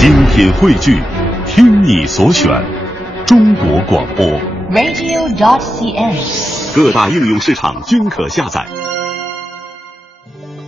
精品汇聚，听你所选，中国广播。radio.dot.cn，。各大应用市场均可下载。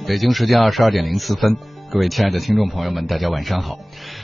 北京时间二十二点零四分，各位亲爱的听众朋友们，大家晚上好，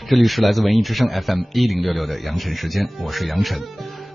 这里是来自文艺之声 FM 一零六六的杨晨时间，我是杨晨。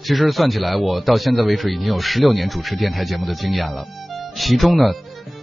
其实算起来，我到现在为止已经有十六年主持电台节目的经验了，其中呢，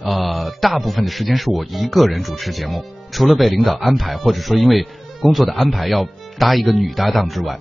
呃，大部分的时间是我一个人主持节目，除了被领导安排，或者说因为工作的安排要搭一个女搭档之外，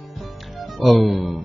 呃，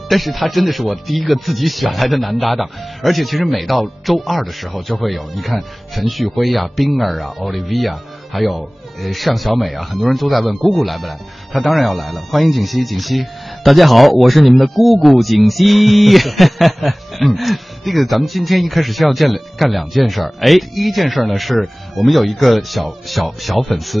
但是他真的是我第一个自己选来的男搭档，而且其实每到周二的时候就会有，你看陈旭辉呀、冰儿啊、Olivia，还有呃尚小美啊，很多人都在问姑姑来不来，她当然要来了，欢迎锦溪，锦溪。大家好，我是你们的姑姑锦溪。嗯，这个咱们今天一开始先要干干两件事儿。哎，第一件事儿呢是我们有一个小小小粉丝、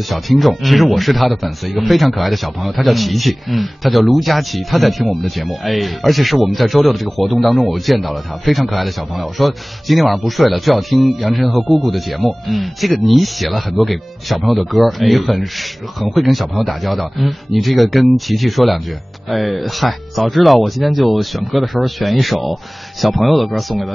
小听众，其实我是他的粉丝，一个非常可爱的小朋友，他叫琪琪，嗯，他叫卢佳琪，他在听我们的节目，哎，而且是我们在周六的这个活动当中，我见到了他，非常可爱的小朋友，说今天晚上不睡了，就要听杨晨和姑姑的节目。嗯，这个你写了很多给小朋友的歌，哎。你很很会跟小朋友打交道，嗯，你这个跟琪琪说两句。哎嗨，早知道我今天就选歌的时候选一首小朋友的歌送给他，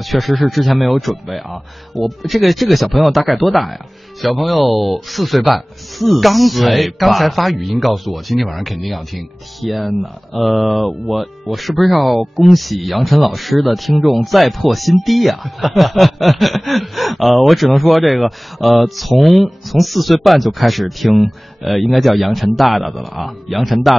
确实是之前没有准备啊。我这个这个小朋友大概多大呀？小朋友四岁半，四刚才岁半刚才发语音告诉我，今天晚上肯定要听。天哪，呃，我我是不是要恭喜杨晨老师的听众再破新低呀、呃，我只能说这个，呃，从从四岁半就开始听，呃，应该叫杨晨大大的了啊，杨晨大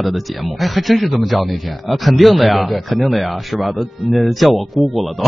大的节目。哎，还真是这么叫那天。啊，肯定的呀，对对对肯定的呀，是吧？都那叫我姑姑了都，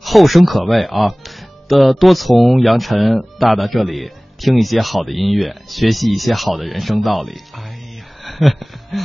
后生可畏啊！的多从杨晨大大这里听一些好的音乐，学习一些好的人生道理。哎呀，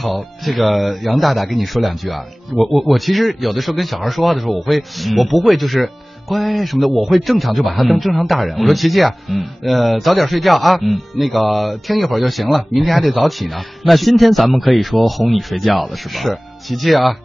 好，这个杨大大跟你说两句啊。我我我其实有的时候跟小孩说话的时候，我会、嗯我不会就是乖什么的，我会正常就把他当嗯正常大人。嗯我说琪琪啊，嗯，呃，早点睡觉啊，嗯，那个听一会儿就行了，明天还得早起呢。那今天咱们可以说哄你睡觉了，是吧？是，琪琪啊。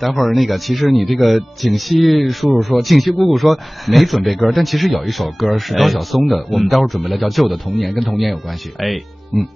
待会儿那个，其实你这个景熙叔叔说，景熙姑姑说没准备歌，但其实有一首歌是高晓松的，我们嗯待会儿准备了叫《旧的童年》，跟童年有关系。哎，嗯。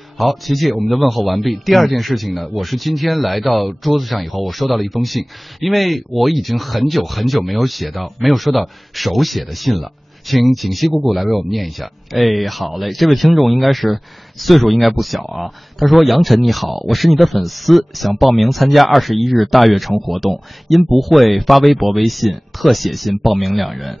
好，琪琪，我们的问候完毕。第二件事情呢，我是今天来到桌子上以后，我收到了一封信，因为我已经很久很久没有写到，没有收到手写的信了，请景熙姑姑来为我们念一下。哎，好嘞，这位听众应该是岁数应该不小啊。他说：“杨晨你好，我是你的粉丝，想报名参加二十一日大悦城活动，因不会发微博、微信，特写信报名两人。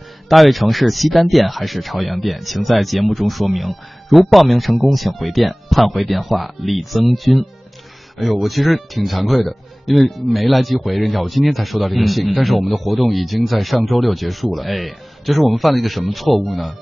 大悦城是西单店还是朝阳店？请在节目中说明。如报名成功，请回电，盼回电话。李增军。哎呦，我其实挺惭愧的，因为没来及回人家，我今天才收到这个信，嗯嗯但是我们的活动已经在上周六结束了。哎，就是我们犯了一个什么错误呢？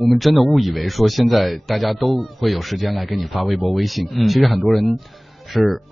我们真的误以为说现在大家都会有时间来给你发微博、微信，嗯其实很多人是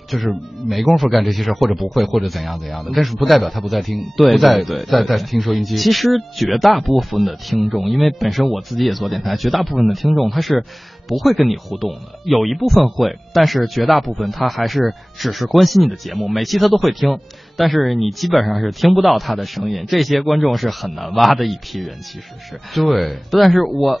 就是没工夫干这些事儿，或者不会，或者怎样怎样的。但是不代表他不在听，对不对在在听收音机。其实绝大部分的听众，因为本身我自己也做电台，绝大部分的听众他是不会跟你互动的，有一部分会，但是绝大部分他还是只是关心你的节目，每期他都会听，但是你基本上是听不到他的声音。这些观众是很难挖的一批人，其实是。对，但是我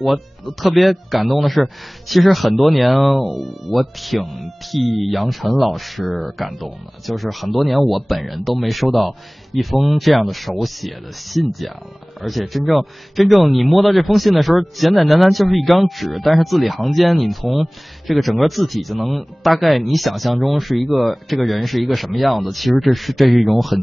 我特别感动的是，其实很多年我挺替杨晨老师感动的，就是很多年我本人都没收到一封这样的手写的信件了，而且真正真正你摸到这封信的时候，简简单单就是一张纸，但是字里行间你从这个整个字体就能大概你想象中是一个这个人是一个什么样子，其实这是这是一种很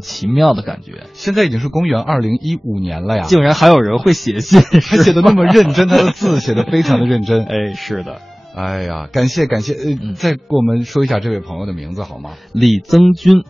奇妙的感觉，现在已经是公元二零一五年了呀，竟然还有人会写信，还写的那么认真，他的 字写的非常的认真。哎，是的。哎呀，感谢感谢，呃，嗯再给我们说一下这位朋友的名字好吗？李增军，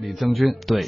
李增军。对，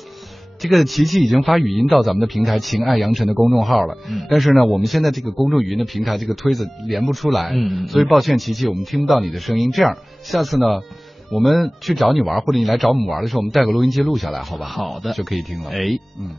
这个琪琪已经发语音到咱们的平台“情爱杨晨”的公众号了，嗯。但是呢，我们现在这个公众语音的平台这个推子连不出来，嗯所以抱歉，琪琪，我们听不到你的声音。这样，下次呢，我们去找你玩，或者你来找我们玩的时候，我们带个录音机录下来，好吧？好的。就可以听了。哎，嗯，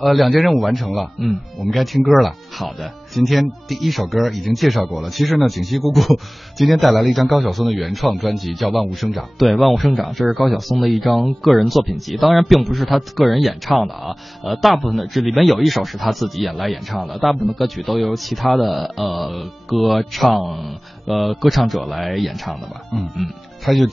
呃，两件任务完成了，嗯，我们该听歌了。好的，今天第一首歌已经介绍过了。其实呢，景熙姑姑 今天带来了一张高晓松的原创专辑，叫《万物生长》。对，《万物生长》这是高晓松的一张个人作品集，当然并不是他个人演唱的啊。呃，大部分的这里边有一首是他自己演来演唱的，大部分的歌曲都由其他的呃歌唱呃歌唱者来演唱的吧。嗯嗯，他就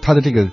他的这个。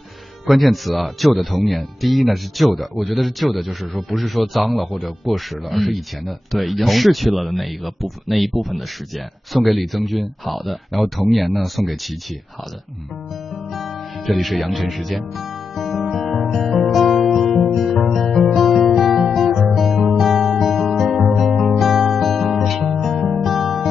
关键词啊，旧的童年。第一呢是旧的，我觉得是旧的，就是说不是说脏了或者过时了，而是以前的，对，已经逝去了的那一个部分那一部分的时间。送给李增军，好的。然后童年呢送给琪琪，好的。嗯，这里是阳晨时间。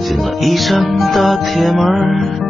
进了一扇大铁门。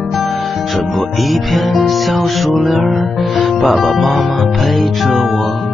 穿过一片小树林儿，爸爸妈妈陪着我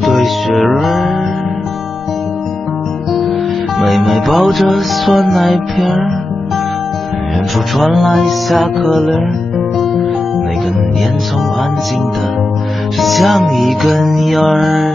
堆雪人儿，妹妹抱着酸奶瓶儿，远处传来下课铃儿，那根烟囱安静的，像一根烟儿，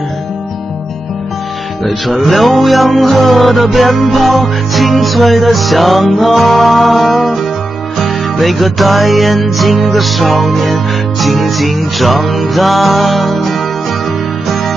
那串浏阳河的鞭炮清脆的响啊。那个戴眼镜的少年静静长大，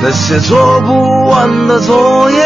那些做不完的作业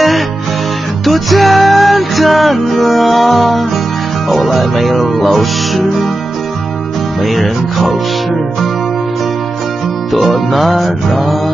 多简单啊！后来没了老师，没人考试，多难啊！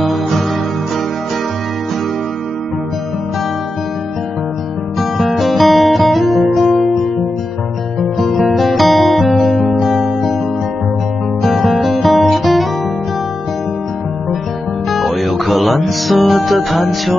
色的弹球，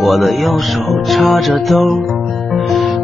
我的右手插着兜，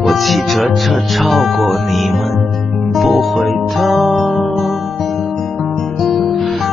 我骑着车超过你们不回头。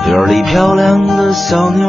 院里漂亮的小妞，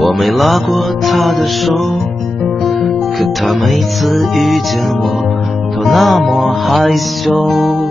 我没拉过她的手，可她每次遇见我都那么害羞。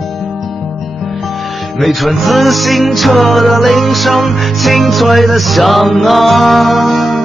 那串自行车的铃声清脆的响啊，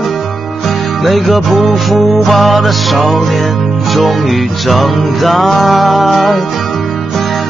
那个不服吧的少年终于长大，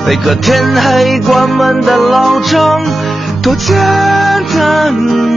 那个天黑关门的老张多简单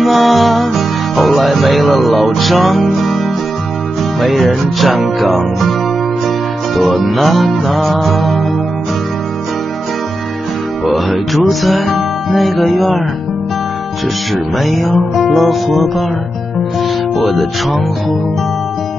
啊，后来没了老张，没人站岗，多难啊。我还住在那个院儿，只是没有了伙伴儿。我的窗户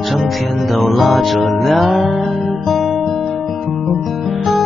整天都拉着帘儿，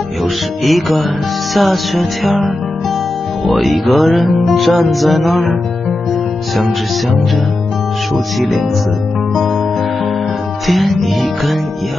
又是一个下雪天儿，我一个人站在那儿，想着想着，竖起领子，点一根烟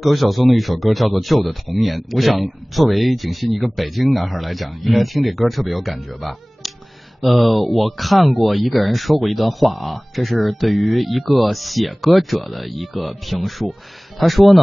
高晓松的一首歌叫做《旧的童年》，我想作为景熙一个北京男孩来讲，应该听这歌特别有感觉吧？呃，我看过一个人说过一段话啊，这是对于一个写歌者的一个评述。他说呢，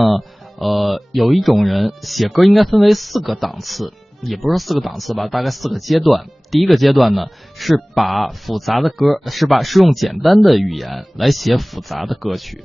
呃，有一种人写歌应该分为四个档次，也不是四个档次吧，大概四个阶段。第一个阶段呢，是把复杂的歌，是把是用简单的语言来写复杂的歌曲。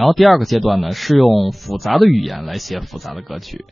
然后第二个阶段呢，是用复杂的语言来写复杂的歌曲；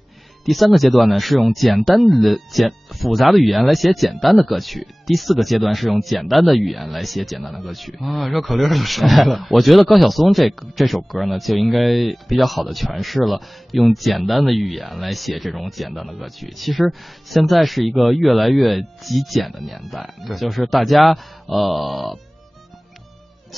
第三个阶段呢，是用简单的简复杂的语言来写简单的歌曲；第四个阶段是用简单的语言来写简单的歌曲。啊，绕口令就是了。我觉得高晓松这这首歌呢，就应该比较好的诠释了用简单的语言来写这种简单的歌曲。其实现在是一个越来越极简的年代，就是大家呃。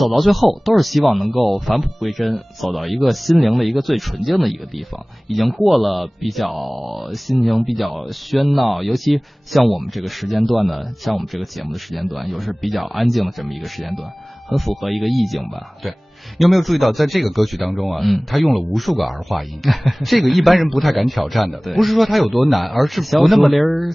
走到最后，都是希望能够返璞归真，走到一个心灵的一个最纯净的一个地方。已经过了比较心情比较喧闹，尤其像我们这个时间段呢，像我们这个节目的时间段，又是比较安静的这么一个时间段，很符合一个意境吧？对，有没有注意到，在这个歌曲当中啊，嗯。他用了无数个儿化音，这个一般人不太敢挑战的。对。不是说他有多难，而是不那么儿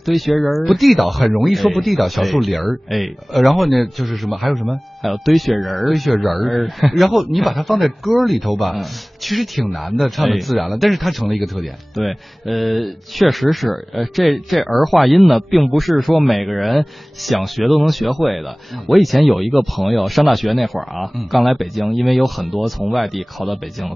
堆雪人儿，不地道，很容易说哎不地道。小树林儿，哎，呃，然后呢，就是什么，还有什么？还有堆雪人儿。堆，雪人儿，然后你把它放在歌里头吧嗯，其实挺难的，唱的哎自然了，但是它成了一个特点。对，呃，确实是，呃，这这儿化音呢，并不是说每个人想学都能学会的。我以前有一个朋友，上大学那会儿啊，嗯刚来北京，因为有很多从外地考到北京的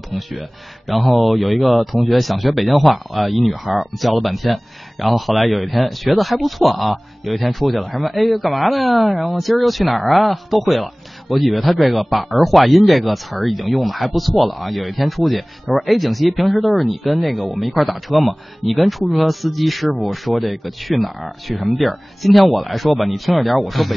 同学，然后有一个同学想学北京话啊、一女孩儿教了半天，然后后来有一天学的还不错啊，有一天出去了，什么哎干嘛呢？然后今儿又去哪儿啊？都会了。我以为他这个把儿化音这个词儿已经用的还不错了啊。有一天出去，他说：“哎，景熙，平时都是你跟那个我们一块儿打车嘛，你跟出租车司机师傅说这个去哪儿，去什么地儿。今天我来说吧，你听着点，我说北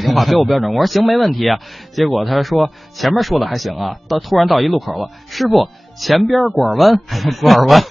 京话 标不标准？”我说：“行，没问题啊。”结果他说前面说的还行啊，到突然到一路口了，师傅前边拐弯，拐弯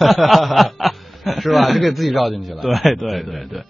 是吧？就给自己绕进去了。对对对对，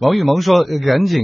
王玉萌说：“呃赶紧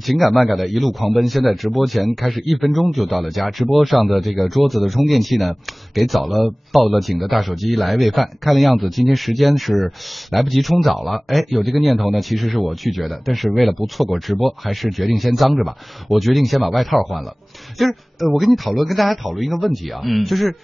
紧赶慢赶的一路狂奔，现在直播前开始一分钟就到了家。直播上的这个桌子的充电器呢，给早了报了警的大手机来喂饭。看了样子今天时间是来不及冲澡了。哎，有这个念头呢，其实是我拒绝的，但是为了不错过直播，还是决定先脏着吧。我决定先把外套换了。就是呃，我跟你讨论，跟大家讨论一个问题啊，嗯就是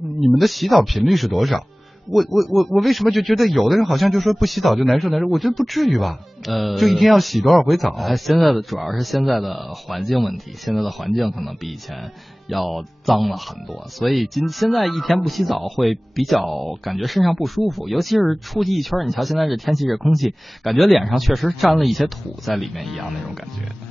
你们的洗澡频率是多少？”我我我我为什么就觉得有的人好像就说不洗澡就难受难受？我觉得不至于吧，呃，就一天要洗多少回澡？哎，现在的主要是现在的环境问题，现在的环境可能比以前要脏了很多，所以今现在一天不洗澡会比较感觉身上不舒服，尤其是出去一圈，你瞧现在这天气这空气，感觉脸上确实沾了一些土在里面一样那种感觉。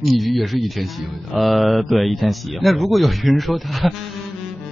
你也是一天洗一回澡？呃，对，一天洗一回。那如果有人说他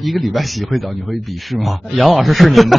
一个礼拜洗一回澡，你会鄙视吗？杨老师是您的。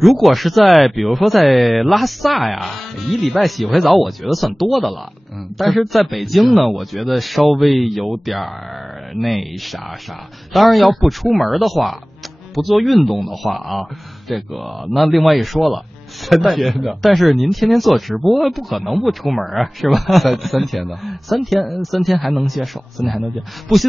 如果是在比如说在拉萨呀，一礼拜洗回澡，我觉得算多的了。嗯，但是在北京呢，我觉得稍微有点儿那啥啥。当然，要不出门的话，不做运动的话啊，这个那另外一说了。三天的，但是您天天做直播，不可能不出门啊，是吧？三三天的，三天 三天还能接受，三天还能接受。不洗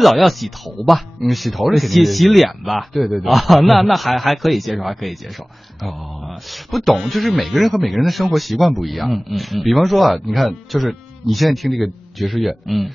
澡要洗头吧？嗯，洗头是洗洗，脸吧？对对对啊，那那还还可以接受，还可以接受。哦，不懂，就是每个人和每个人的生活习惯不一样。嗯嗯嗯，比方说啊，你看，就是你现在听这个爵士乐，嗯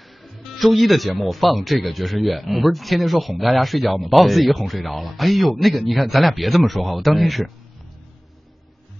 周一的节目放这个爵士乐，嗯我不是天天说哄大家睡觉吗？把我自己对哄睡着了。哎呦，那个你看，咱俩别这么说话，我当天对是，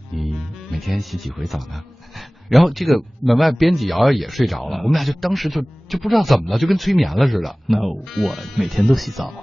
你每天洗几回澡呢？然后这个门外编辑瑶瑶也睡着了，嗯我们俩就当时就就不知道怎么了，就跟催眠了似的。那我每天都洗澡。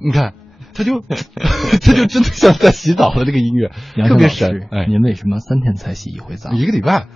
你看，他就 他就真的像在洗澡的这个音乐，特别杨老师神。哎，您为什么三天才洗一回澡？一个礼拜，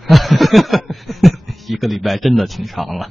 一个礼拜真的挺长了。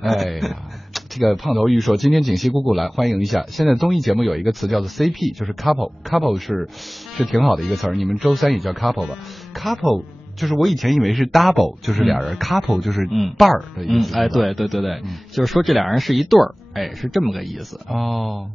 哎呀，这个胖头鱼说，今天锦溪姑姑来欢迎一下。现在综艺节目有一个词叫做 CP，就是 couple，couple 是是挺好的一个词儿。你们周三也叫 couple 吧？couple 就是我以前以为是 double，就是俩人、couple 就是嗯伴儿的意嗯，思。哎，对对对对，嗯就是说这俩人是一对儿，哎，是这么个意思。哦，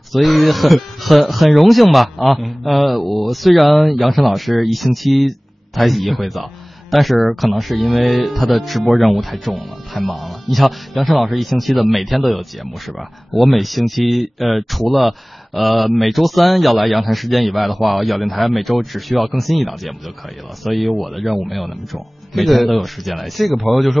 所以很很很荣幸吧啊嗯，呃，我虽然杨晨老师一星期才洗一回澡，但是可能是因为他的直播任务太重了，太忙了。你瞧，杨晨老师一星期的每天都有节目是吧？我每星期呃除了呃每周三要来阳台时间以外的话，咬电台每周只需要更新一档节目就可以了，所以我的任务没有那么重，每天都有时间来洗。这个朋友就说，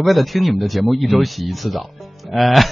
为了听你们的节目，一周洗一次澡。哎，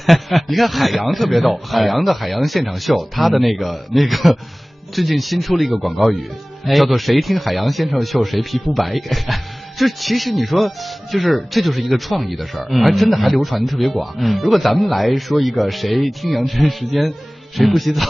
你看海洋特别逗，海洋的海洋现场秀，他的那个、那个最近新出了一个广告语，哎叫做“谁听海洋现场秀谁皮肤白 ”。就是其实你说，就是这就是一个创意的事儿，嗯还真的还流传的特别广。嗯如果咱们来说一个谁听阳晨时间谁不洗澡，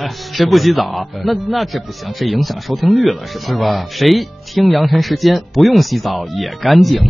哎 谁不洗澡？那那这不行，这影响收听率了是吧？是吧？谁听阳晨时间不用洗澡也干净？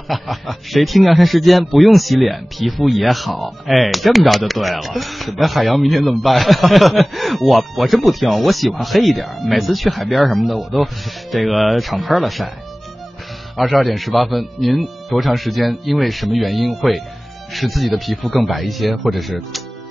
谁听阳晨时间不用洗脸皮肤也好？哎，这么着就对了，那海洋明天怎么办？我我真不听，我喜欢黑一点。每次去海边什么的，我都这个敞开了晒。二十二点十八分，您多长时间因为什么原因会使自己的皮肤更白一些，或者是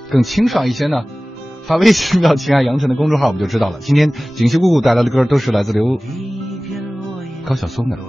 更清爽一些呢？发微信到“情爱杨晨”的公众号，我们就知道了。今天锦溪姑姑带来的歌都是来自刘高晓松的《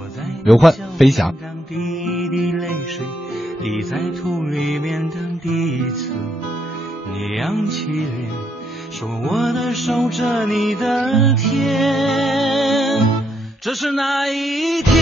刘欢飞翔》。滴滴泪水滴在土里面的第一次，你扬起脸，说我的手着你的天，这是哪一天？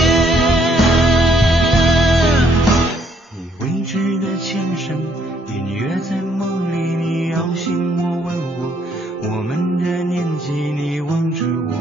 你未知的前生，隐约在梦里，你摇醒我，问我我们的年纪，你望着我，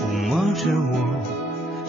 抚摸着我。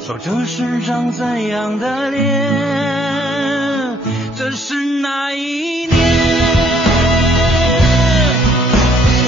说这是张怎样的脸？这是哪一年？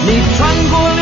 你穿过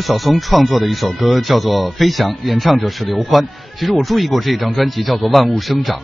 小松创作的一首歌，叫做《飞翔》，演唱者是刘欢。其实我注意过这张专辑，叫做《万物生长》。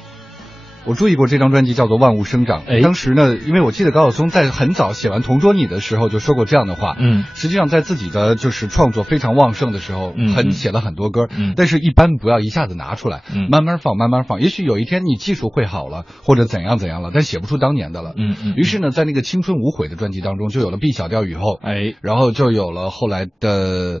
我注意过这张专辑叫做《万物生长》。哎当时呢，因为我记得高晓松在很早写完《同桌你》的时候就说过这样的话。嗯实际上在自己的就是创作非常旺盛的时候，很写了很多歌。嗯但是一般不要一下子拿出来，嗯慢慢放，慢慢放。也许有一天你技术会好了，或者怎样怎样了，但写不出当年的了。嗯嗯于是呢，在那个《青春无悔》的专辑当中，就有了《B 小调雨后》。哎，然后就有了后来的，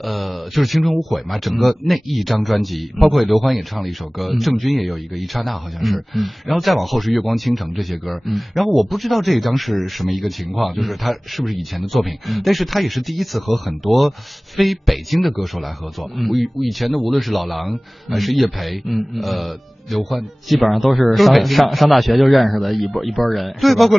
呃，就是《青春无悔》嘛，整个那一张专辑，包括刘欢也唱了一首歌，嗯。郑钧也有一个《一刹那》，好像是，然后再往后是《月光倾城》这些歌，嗯。然后我不知道这一张是什么一个情况，就是他是不是以前的作品，嗯。但是他也是第一次和很多非北京的歌手来合作，嗯。我以我以前的无论是老狼还是叶培，呃，刘欢。基本上都是上上上大学就认识的一波一波人，对，包括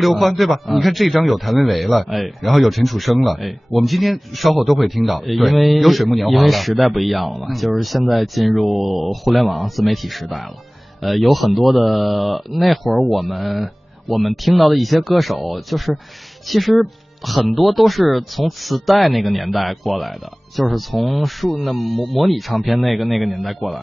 刘欢，对吧？嗯你看这张有谭维维了，哎。然后有陈楚生了，哎，我们今天稍后都会听到，因为有水木年华因为，时代不一样了嘛，嗯。就是现在进入互联网自媒体时代了，呃，有很多的那会儿我们我们听到的一些歌手，就是其实很多都是从磁带那个年代过来的，就是从数那模模拟唱片那个那个年代过来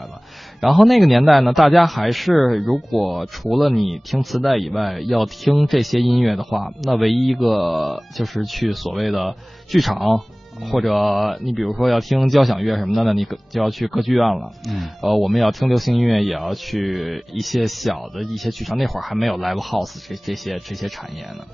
的。然后那个年代呢，大家还是如果除了你听磁带以外，要听这些音乐的话，那唯一一个就是去所谓的剧场或者你比如说要听交响乐什么的，那你就要去歌剧院了。嗯，呃，我们要听流行音乐，也要去一些小的一些剧场。那会儿还没有 live house 这这些这些产业呢。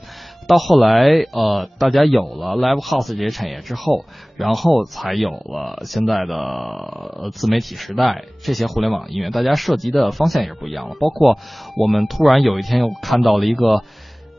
到后来，呃，大家有了 live house 这些产业之后，然后才有了现在的自媒体时代，这些互联网音乐，大家涉及的方向也是不一样了。包括我们突然有一天又看到了一个。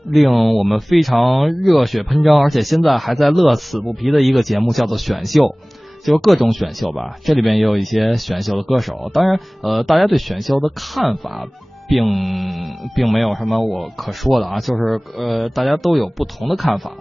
令我们非常热血喷张，而且现在还在乐此不疲的一个节目，叫做选秀，就各种选秀吧。这里边也有一些选秀的歌手。当然，呃，大家对选秀的看法，并并没有什么我可说的啊，就是呃，大家都有不同的看法。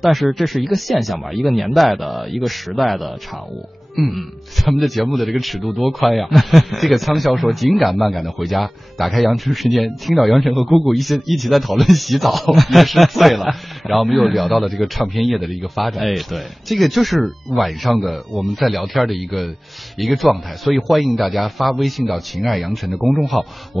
但是这是一个现象吧，一个年代的一个时代的产物。嗯，咱们的节目的这个尺度多宽呀！这个苍霄说紧赶慢赶的回家，打开羊城时间，听到杨晨和姑姑一起一起在讨论洗澡，也是醉了。然后我们又聊到了这个唱片业的一个发展。哎，对，这个就是晚上的我们在聊天的一个一个状态。所以欢迎大家发微信到“情爱杨晨”的公众号，我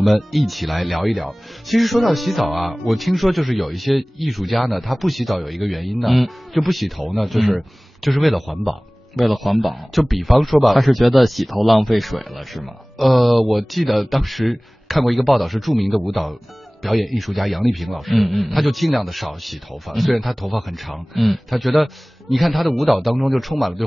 们一起来聊一聊。其实说到洗澡啊，我听说就是有一些艺术家呢，他不洗澡有一个原因呢，就不洗头呢，就是就是为了环保。为了环保，就比方说吧，他是觉得洗头浪费水了，是吗？呃，我记得当时看过一个报道，是著名的舞蹈表演艺术家杨丽萍老师，嗯嗯，他就尽量的少洗头发，虽然他头发很长，嗯，他觉得，你看他的舞蹈当中就充满了对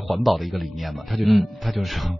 环保的一个理念嘛，他就，他就说，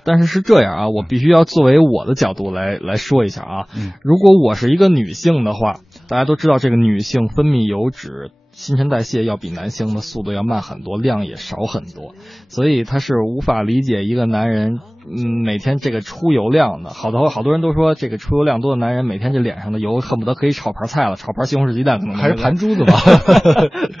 但是是这样啊，我必须要作为我的角度来来说一下啊，嗯，如果我是一个女性的话，大家都知道这个女性分泌油脂。新陈代谢要比男性的速度要慢很多，量也少很多，所以他是无法理解一个男人，嗯，每天这个出油量的。好多好多人都说，这个出油量多的男人，每天这脸上的油恨不得可以炒盘菜了，炒盘西红柿鸡蛋可能还是盘珠子吧。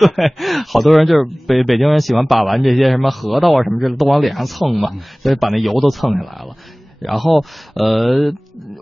对，好多人就是北北京人喜欢把玩这些什么核桃啊什么之类的都往脸上蹭嘛，所以把那油都蹭下来了。然后，呃，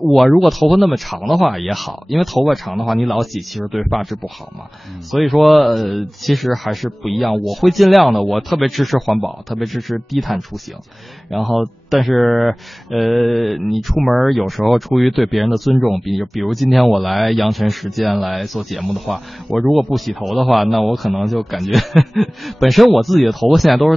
我如果头发那么长的话也好，因为头发长的话，你老洗其实对发质不好嘛。所以说，呃，其实还是不一样。我会尽量的，我特别支持环保，特别支持低碳出行。然后，但是，呃，你出门有时候出于对别人的尊重，比比如今天我来阳晨时间来做节目的话，我如果不洗头的话，那我可能就感觉，本身我自己的头发现在都是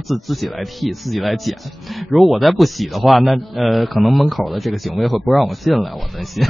自自己来剃，自己来剪。如果我再不洗的话，那呃，可能门口的这个警卫会不让我进来，我担心。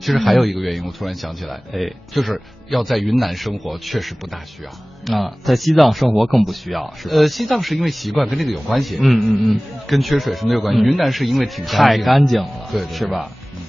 其实还有一个原因，我突然想起来，哎，就是要在云南生活，确实不大需要。啊，在西藏生活更不需要，是呃，西藏是因为习惯，跟这个有关系。嗯嗯嗯，跟缺水什么有关系？云南是因为挺太干净了，对对，是吧？嗯。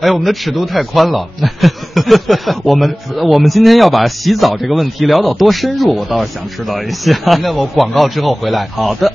哎，我们的尺度太宽了。我们我们今天要把洗澡这个问题聊到多深入，我倒是想知道一下。那我广告之后回来。好的。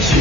提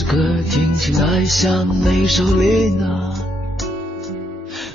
某一时刻听起来像那首丽娜，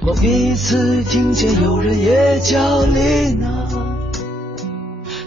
某一次听见有人也叫丽娜，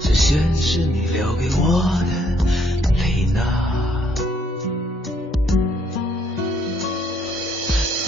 这些是你留给我的丽娜。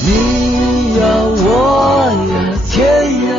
你呀，我呀，天呀，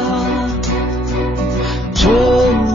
春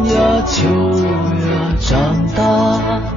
呀，秋呀。长大，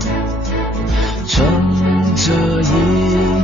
这一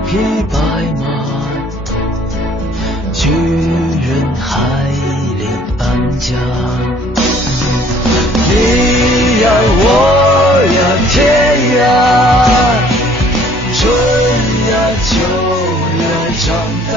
匹白马，去人海里安家。你呀，我呀，天涯，春呀，秋呀，长大。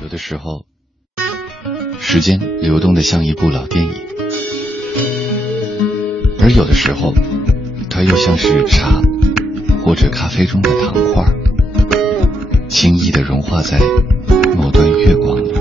有的时候，时间流动的像一部老电影。而有的时候，它又像是茶或者咖啡中的糖块，轻易的融化在某段月光里。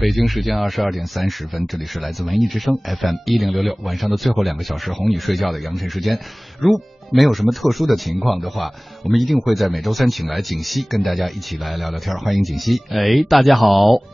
北京时间二十二点三十分，这里是来自文艺之声 FM 一零六六，晚上的最后两个小时哄你睡觉的羊晨时间。如没有什么特殊的情况的话，我们一定会在每周三请来景熙跟大家一起来聊聊天。欢迎景熙。哎，大家好。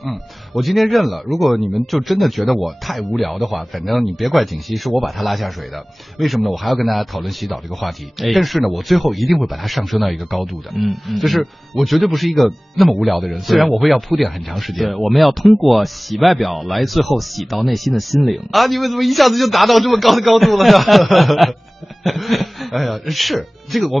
嗯，我今天认了。如果你们就真的觉得我太无聊的话，反正你别怪景熙，是我把他拉下水的。为什么呢？我还要跟大家讨论洗澡这个话题。哎但是呢，我最后一定会把它上升到一个高度的。嗯嗯，就是我绝对不是一个那么无聊的人，虽然我会要铺垫很长时间。对，我们要通过洗外表来最后洗到内心的心灵。啊，你们怎么一下子就达到这么高的高度了呢？哎呀，是这个，我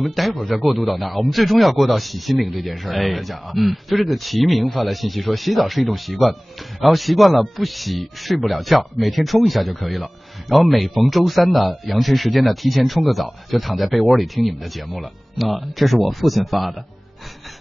们待会儿再过渡到那儿。我们最终要过到洗心灵这件事来讲啊。嗯，就这个齐明发来信息说，洗澡是一种习惯，然后习惯了不洗睡不了觉，每天冲一下就可以了。然后每逢周三呢，阳晨时间呢，提前冲个澡，就躺在被窝里听你们的节目了。啊，这是我父亲发的，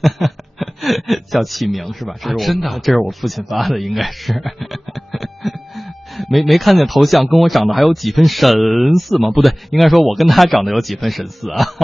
叫启明是吧？这是我、啊真的这是我父亲发的，应该是。没没看见头像，跟我长得还有几分神似吗？不对，应该说我跟他长得有几分神似啊。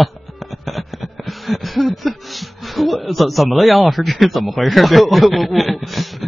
我怎怎么了，杨老师？这是怎么回事？我我我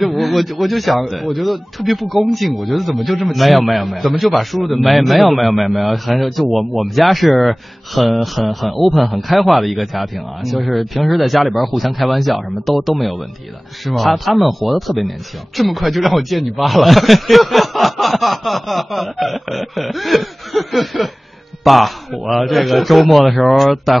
我我我就我就想，我觉得特别不恭敬。我觉得怎么就这么没有没有没有怎么就把叔叔的没没有没有没有没有，很就我我们家是很很很 open 很开化的一个家庭啊，嗯就是平时在家里边互相开玩笑什么都都没有问题的。是吗？他他们活得特别年轻。这么快就让我见你爸了？爸，我这个 周末的时候带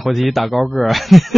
回去一大高个儿。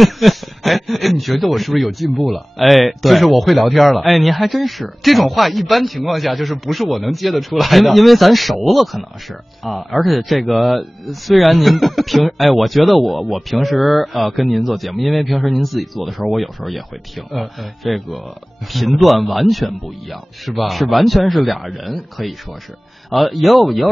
哎哎，你觉得我是不是有进步了？哎，对，就是我会聊天了。哎，您还真是这种话一般情况下就是不是我能接得出来的。因为因为咱熟了，可能是啊，而且这个虽然您平 哎，我觉得我我平时呃跟您做节目，因为平时您自己做的时候，我有时候也会听，嗯嗯，这个频段完全不一样。是吧？是完全是俩人，可以说是，呃，也有也有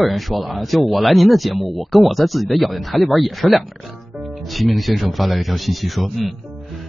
人说了啊，就我来您的节目，我跟我在自己的咬电台里边也是两个人，齐明先生发来一条信息说，嗯，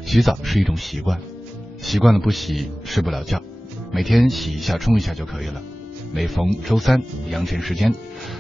洗澡是一种习惯，习惯了不洗睡不了觉，每天洗一下冲一下就可以了。每逢周三阳晨时间，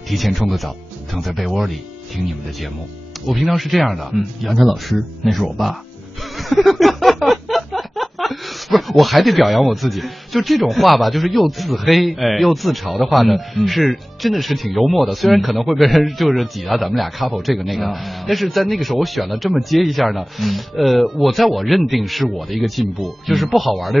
提前冲个澡，躺在被窝里听你们的节目。我平常是这样的，嗯，杨晨老师，那是我爸，不是，我还得表扬我自己。就这种话吧，就是又自黑、哎又自嘲的话呢，嗯嗯是真的是挺幽默的。虽然嗯可能会被人就是挤到咱们俩 couple 这个那个，但是在那个时候我选了这么接一下呢，嗯呃，我在我认定是我的一个进步，就是不好玩的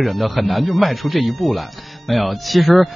人呢很难就迈出这一步来。没有，其实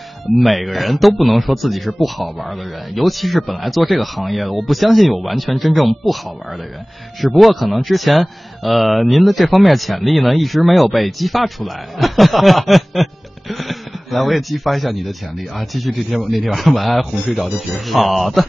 每个人都不能说自己是不好玩的人，尤其是本来做这个行业的，我不相信有完全真正不好玩的人，只不过可能之前，呃，您的这方面潜力呢一直没有被激发出来。来，我也激发一下你的潜力啊！继续这天那天晚上晚安哄睡着的爵士。好的，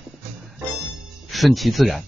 顺其自然。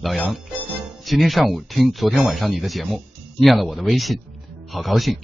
老杨，今天上午听昨天晚上你的节目，念了我的微信，好高兴。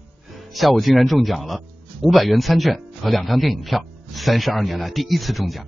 下午竟然中奖了，五百元餐券和两张电影票，三十二年来第一次中奖，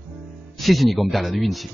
谢谢你给我们带来的运气。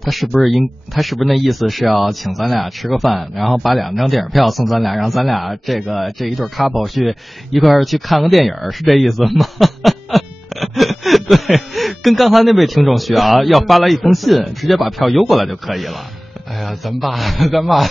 他是不是应他是不是那意思是要请咱俩吃个饭，然后把两张电影票送咱俩，让咱俩这个这一对 couple 去一块去看个电影，是这意思吗？对，跟刚才那位听众学啊，要发来一封信，直接把票邮过来就可以了。哎呀，咱爸，咱爸，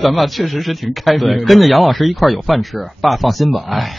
咱爸确实是挺开明。跟着杨老师一块儿有饭吃，爸放心吧。哎，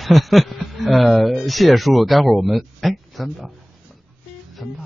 呃，谢谢叔叔，待会儿我们，哎，咱爸，咱爸，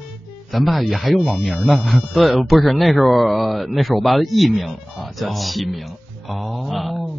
咱爸也还有网名呢。对，不是那时候、呃那是我爸的艺名啊，叫哦启明。哦，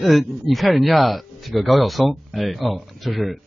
呃，你看人家这个高晓松，哎，嗯，就是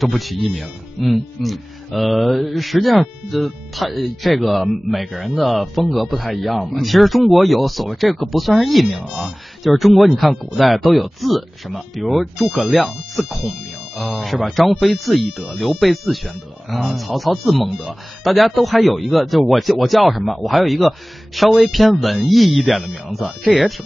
都不起艺名，嗯。嗯呃，实际上，呃，他呃这个每个人的风格不太一样嘛。嗯其实中国有所谓这个不算是艺名啊，就是中国你看古代都有字什么，比如诸葛亮字孔明。哦是吧？张飞字翼德，刘备字玄德啊，啊曹操字孟德，大家都还有一个，就我叫我叫什么？我还有一个稍微偏文艺一点的名字，这也挺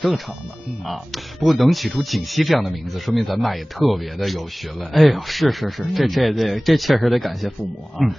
正常的、嗯啊。不过能起出景熙这样的名字，说明咱爸也特别的有学问。哎呦，是是是，这这这这确实得感谢父母啊。嗯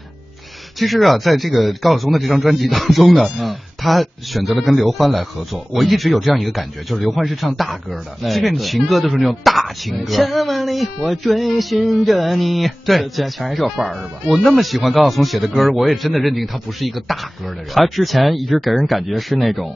其实啊，在这个高晓松的这张专辑当中呢，嗯他选择了跟刘欢来合作。我一直有这样一个感觉，就是刘欢是唱大歌的，哎即便对情歌都是那种大情歌。千万里我追寻着你，对全全是这范儿是吧？我那么喜欢高晓松写的歌，我也真的认定他不是一个大歌的人。他之前一直给人感觉是那种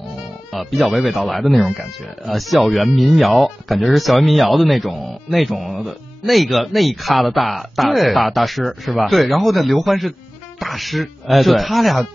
呃比较娓娓道来的那种感觉，呃校园民谣，感觉是校园民谣的那种那种的那个那一咖的大大大大师是吧？对，然后呢，刘欢是大师，就哎就他俩，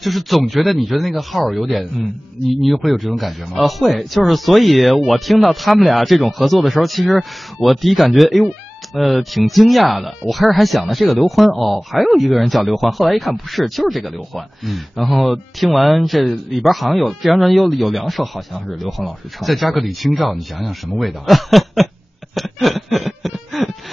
就是总觉得你觉得那个号有点，嗯，你你会有这种感觉吗？呃，会，就是所以我听到他们俩这种合作的时候，其实我第一感觉，哎呦，呃，挺惊讶的。我开始还想呢，这个刘欢哦，还有一个人叫刘欢，后来一看不是，就是这个刘欢。嗯，然后听完这里边好像有这张专辑有有两首好像是刘欢老师唱的，再加个李清照，你想想什么味道？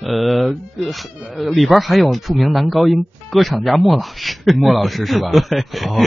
呃呃里边还有著名男高音歌唱家莫老师，莫老师是吧？对，哦，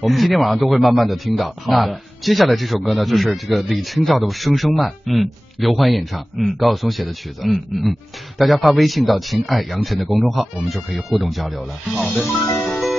我们今天晚上都会慢慢的听到。那接下来这首歌呢，就是这个李清照的《声声慢》，嗯刘欢演唱，嗯高晓松写的曲子。嗯嗯嗯，大家发微信到“情爱杨晨”的公众号，我们就可以互动交流了。好的。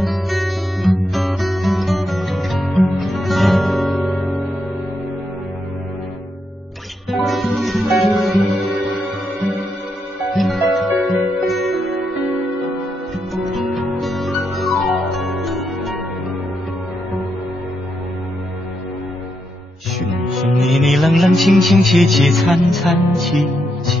凄凄惨惨戚戚。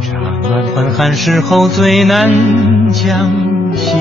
乍暖还寒时候最难将息。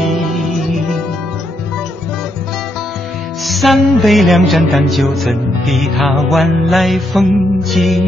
三杯两盏淡酒，怎敌他晚来风急？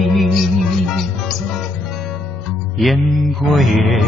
雁过也，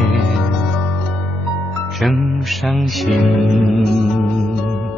正伤心。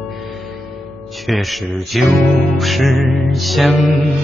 却是旧时相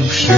识。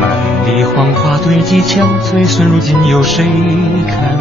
满地黄花堆积憔悴，损如今有谁堪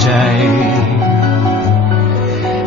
摘？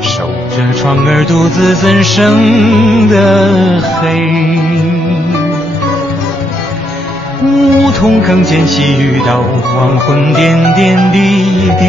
守着窗儿独自怎生得黑？空更见细雨到黄昏，点点滴滴。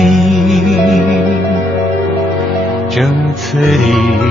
这次的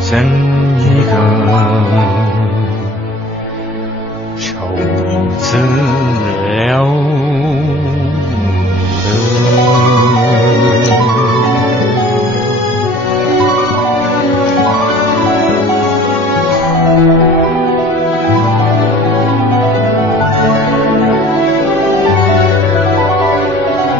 怎一个愁字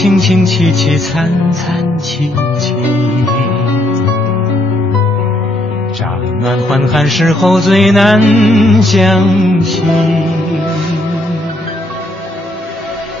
清清，凄凄惨惨戚戚。乍暖还寒时候最难相惜。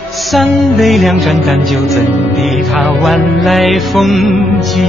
三杯两盏淡酒，怎敌他晚来风急？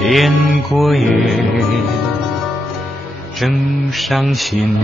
雁过也，正伤心。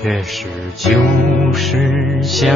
却是旧是相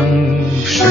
识。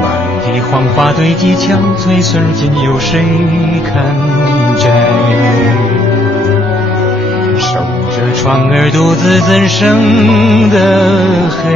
满地黄花堆积憔悴，损如今有谁堪摘？守着窗儿独自怎生得黑？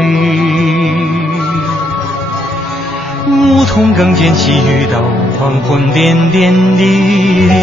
梧桐更见细雨到黄昏，点点滴滴。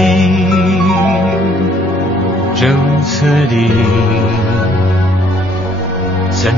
这次里怎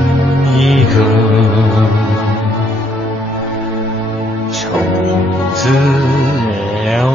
一个愁字了？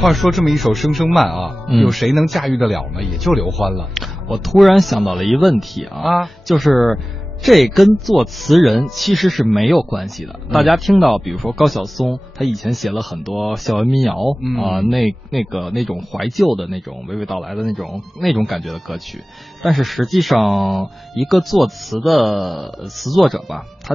话说这么一首《声声慢》啊，嗯有谁能驾驭得了呢？也就刘欢了我突然想到了一个问题啊，啊。就是这跟作词人其实是没有关系的。大家听到，比如说高晓松，他以前写了很多校园民谣嗯。啊、那那个那种怀旧的那种娓娓道来的那种那种感觉的歌曲，但是实际上，一个作词的呃词作者吧，他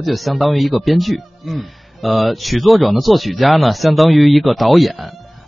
就相当于一个编剧，嗯，呃，曲作者呢，作曲家呢，相当于一个导演，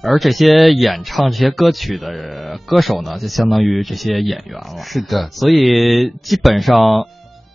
而这些演唱这些歌曲的歌手呢，就相当于这些演员了。是的，所以基本上，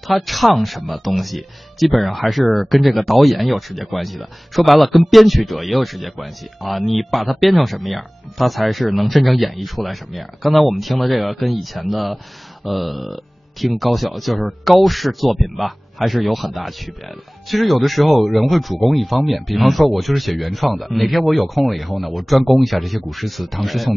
他唱什么东西，基本上还是跟这个导演有直接关系的。说白了，跟编曲者也有直接关系啊。你把它编成什么样，他才是能真正演绎出来什么样。刚才我们听的这个，跟以前的，呃，听高晓就是高式作品吧。还是有很大区别的。其实有的时候人会主攻一方面，比方说我就是写原创的，哪天我有空了以后呢，我专攻一下这些古诗词、唐诗宋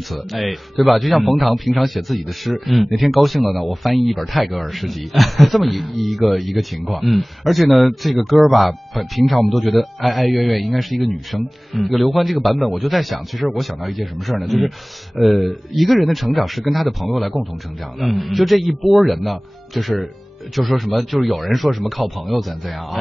词，哎，对吧？就像冯唐平常写自己的诗，嗯，哪天高兴了呢，我翻译一本泰戈尔诗集，这么一一个一个情况。嗯，而且呢，这个歌吧，平常我们都觉得哀哀怨怨应该是一个女生。嗯，这个刘欢这个版本，我就在想，其实我想到一件什么事呢？就是，呃，一个人的成长是跟他的朋友来共同成长的。嗯，就这一波人呢，就是。就说什么，就是有人说什么靠朋友怎怎样啊，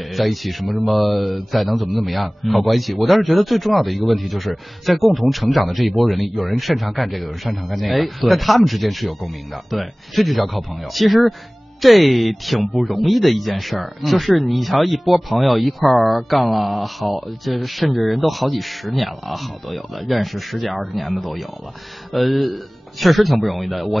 在一起什么什么再能怎么怎么样靠关系。我倒是觉得最重要的一个问题，就是在共同成长的这一波人里，有人擅长干这个，有人擅长干那个，但他们之间是有共鸣的。对，这就叫靠朋友。其实这挺不容易的一件事儿，就是你瞧一波朋友一块儿干了好，这甚至人都好几十年了啊，好多有的认识十几二十年的都有了，呃。确实挺不容易的。我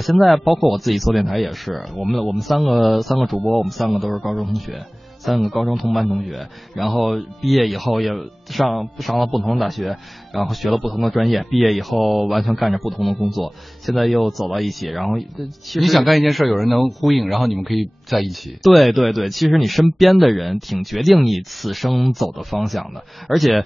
现在包括我自己做电台也是，我们我们三个三个主播，我们三个都是高中同学，三个高中同班同学。然后毕业以后也上上了不同的大学，然后学了不同的专业。毕业以后完全干着不同的工作，现在又走到一起。然后其实你想干一件事，有人能呼应，然后你们可以在一起。对对对，其实你身边的人挺决定你此生走的方向的。而且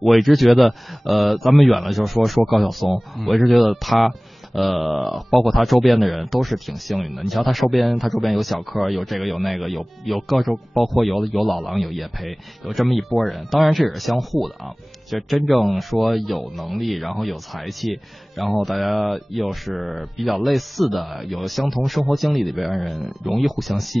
我一直觉得，呃，咱们远了就说说高晓松，我一直觉得他。呃，包括他周边的人都是挺幸运的。你瞧，他周边，他周边有小柯，有这个有那个，有有各种，包括有有老狼，有叶培，有这么一波人。当然这也是相互的啊。就真正说有能力，然后有才气，然后大家又是比较类似的，有相同生活经历里边人，容易互相吸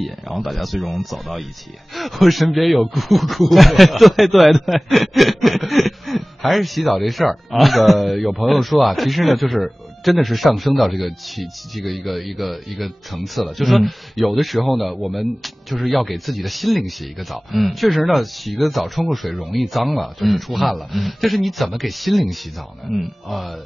引，然后大家最终走到一起。我身边有姑姑，对对对，还是洗澡这事儿。那个有朋友说啊，其实呢就是。真的是上升到这个起这个一个一个一个层次了，就是说有的时候呢，我们就是要给自己的心灵洗一个澡。嗯，确实呢，洗个澡冲个水容易脏了，就是出汗了。嗯，但是你怎么给心灵洗澡呢？嗯，呃，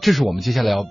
这是我们接下来要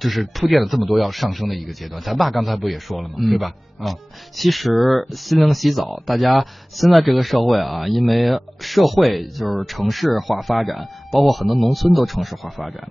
就是铺垫了这么多要上升的一个阶段。咱爸刚才不也说了吗？对吧？啊，其实心灵洗澡，大家现在这个社会啊，因为社会就是城市化发展，包括很多农村都城市化发展。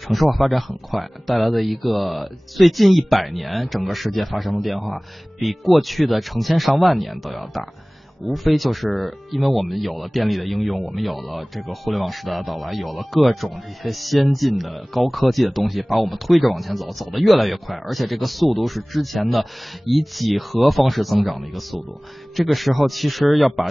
城市化发展很快，带来的一个最近一百年整个世界发生的变化，比过去的成千上万年都要大。无非就是因为我们有了便利的应用，我们有了这个互联网时代的到来，有了各种这些先进的高科技的东西，把我们推着往前走，走得越来越快，而且这个速度是之前的以几何方式增长的一个速度。这个时候，其实要把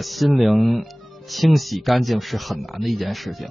心灵清洗干净是很难的一件事情。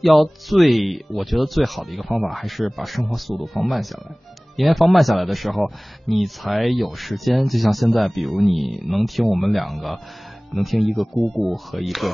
要最，我觉得最好的一个方法还是把生活速度放慢下来，因为放慢下来的时候，你才有时间。就像现在，比如你能听我们两个，能听一个姑姑和一个，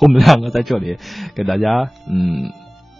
我们两个在这里给大家，嗯，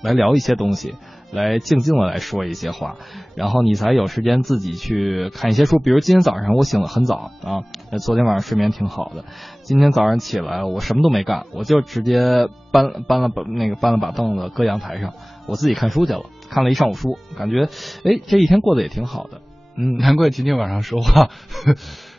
来聊一些东西。来静静的来说一些话，然后你才有时间自己去看一些书。比如今天早上我醒得很早啊，昨天晚上睡眠挺好的。今天早上起来我什么都没干，我就直接搬搬了把那个搬了把凳子搁阳台上，我自己看书去了，看了一上午书，感觉哎这一天过得也挺好的。嗯，难怪今天晚上说话。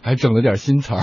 还整了点新词儿，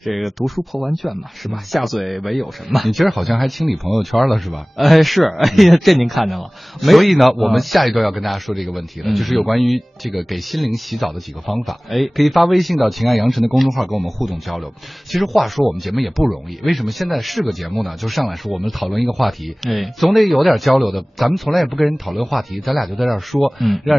这个读书破万卷嘛，是吧？下嘴唯有什么？你今儿好像还清理朋友圈了，是吧？哎，是，哎呀，这您看见了。所以呢，我们下一段要跟大家说这个问题了，就是有关于这个给心灵洗澡的几个方法。哎，可以发微信到“情爱杨晨”的公众号跟我们互动交流。其实话说，我们节目也不容易，为什么现在是个节目呢？就上来说我们讨论一个话题，哎，总得有点交流的。咱们从来也不跟人讨论话题，咱俩就在这儿说，嗯，让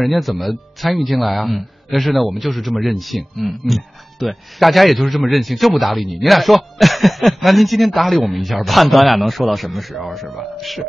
人家怎么参与进来啊？嗯。但是呢，我们就是这么任性，嗯嗯，对，大家也就是这么任性，就不搭理你。你俩说，那您今天搭理我们一下吧，看咱俩能说到什么时候，是吧？是。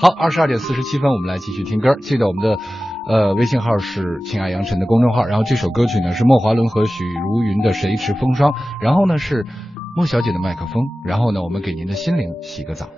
好，二十二点四十七分，我们来继续听歌。记得我们的呃微信号是“亲爱杨晨”的公众号。然后这首歌曲呢是莫华伦和许茹芸的《谁持风霜》，然后呢是莫小姐的麦克风，然后呢我们给您的心灵洗个澡。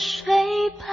水般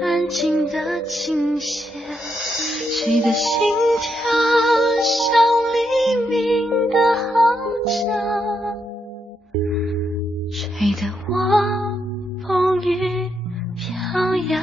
安静的倾泻，谁的心跳像黎明的号角，吹得我风雨飘摇。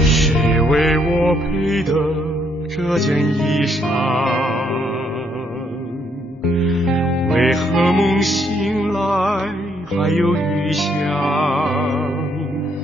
谁为我配的这件衣裳？为何梦醒来还有余香？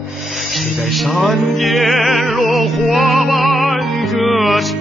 谁在山巅落花般歌唱？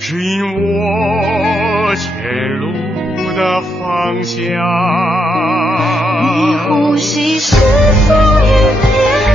指引我前路的方向。你呼吸是风雨变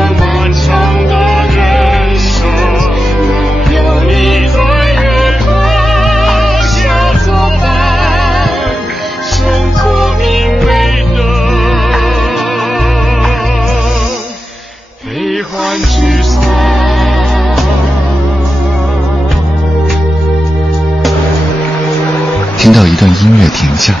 到一段音乐停下，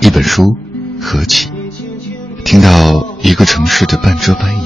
一本书合起，听到一个城市的半遮半掩，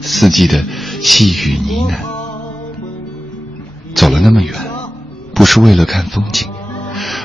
四季的细雨呢喃。走了那么远，不是为了看风景，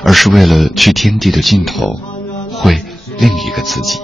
而是为了去天地的尽头，会另一个自己。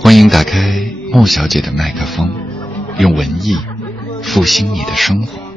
欢迎打开莫小姐的麦克风，用文艺复兴你的生活。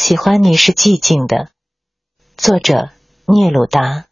喜欢你是寂静的，作者聂鲁达。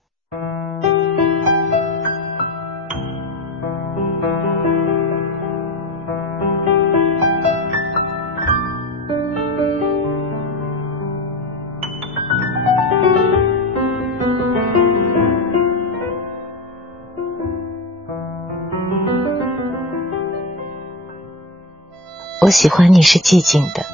我喜欢你是寂静的，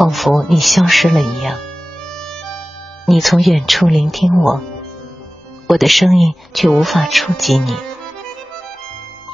仿佛你消失了一样。你从远处聆听我，我的声音却无法触及你，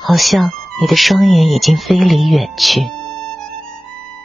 好像你的双眼已经飞离远去，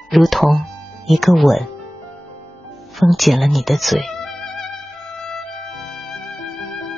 如同一个吻封紧了你的嘴，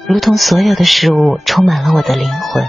如同所有的事物充满了我的灵魂。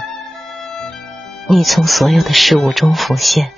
你从所有的事物中浮现。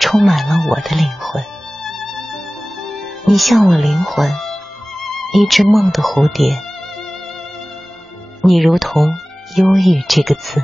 充满了我的灵魂，你像我灵魂一只梦的蝴蝶，你如同忧郁这个字。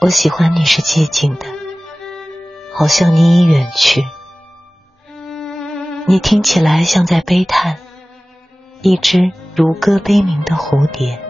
我喜欢你是寂静的，好像你已远去，你听起来像在悲叹，一只如歌悲鸣的蝴蝶。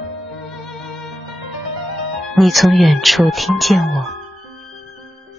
你从远处听见我，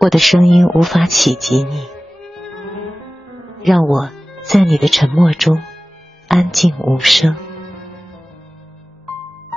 我的声音无法企及你，让我在你的沉默中安静无声，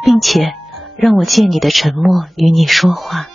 并且让我借你的沉默与你说话。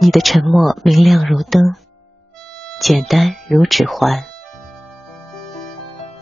你的沉默明亮如灯，简单如指环。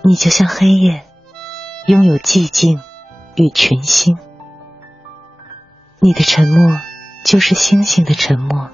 你就像黑夜，拥有寂静与群星。你的沉默就是星星的沉默，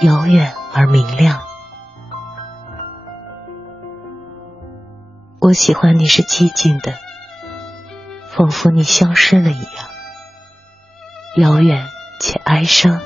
遥远而明亮。我喜欢你是寂静的，仿佛你消失了一样，遥远且哀伤，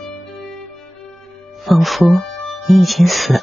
仿佛你已经死了。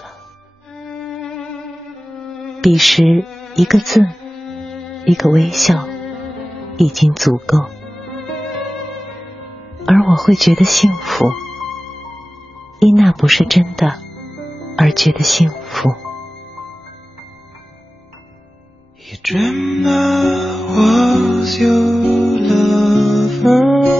彼时，一个字，一个微笑，已经足够。而我会觉得幸福，因那不是真的，而觉得幸福。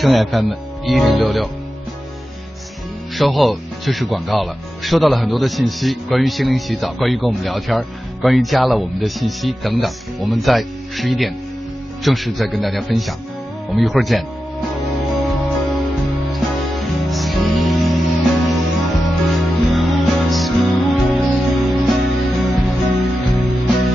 声 FM 一零六六。稍后就是广告了，收到了很多的信息，关于心灵洗澡，关于跟我们聊天，关于加了我们的信息等等。我们在十一点正式再跟大家分享，我们一会儿见。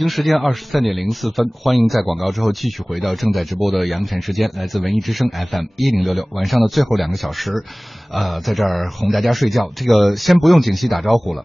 京时间二十三点零四分，欢迎在广告之后继续回到正在直播的羊晨时间，来自文艺之声 FM 一零六六，晚上的最后两个小时，呃，在这儿哄大家睡觉。这个先不用景熙打招呼了，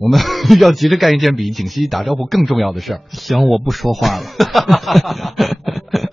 我们 要急着干一件比景熙打招呼更重要的事儿。行，我不说话了。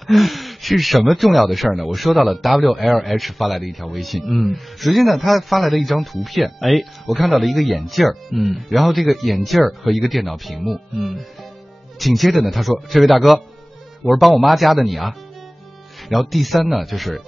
是什么重要的事儿呢？我收到了 WLH 发来的一条微信，嗯，首先呢，他发来了一张图片，哎，我看到了一个眼镜儿，嗯然后这个眼镜儿和一个电脑屏幕，嗯，紧接着呢，他说：“这位大哥，我是帮我妈加的你啊。”然后第三呢，就是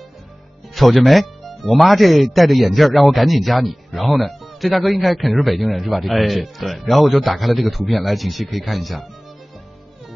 瞅见没，我妈这戴着眼镜儿，让我赶紧加你。然后呢，这大哥应该肯定是北京人是吧？这口气哎，。对，然后我就打开了这个图片，来，景熙可以看一下。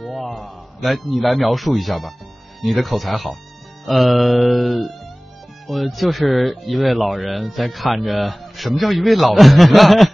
哇，来，你来描述一下吧，你的口才好。呃，我就是一位老人在看着，什么叫一位老人啊？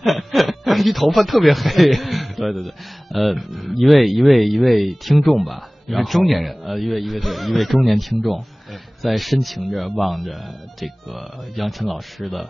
一头发特别黑，对对对，呃，一位一位一位听众吧，一位中年人呃，一位一位对一位中年听众嗯，在深情着望着这个杨晨老师的。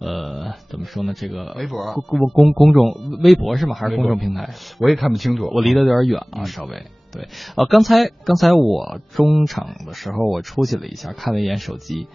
呃，怎么说呢？这个微博公公公公众微博是吗？还是公众平台？我也看不清楚。我离得有点远啊，嗯稍微。对，呃，刚才刚才我中场的时候我出去了一下，看了一眼手机，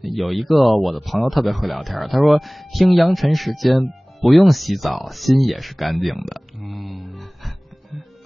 有一个我的朋友特别会聊天，他说听扬尘时间不用洗澡，心也是干净的。嗯，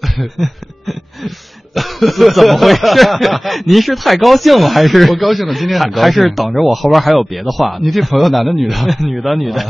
怎么回事？您是太高兴了，还是我高兴了？今天很高兴，还是等着我后边还有别的话呢？你这朋友男的女的？女的，女的。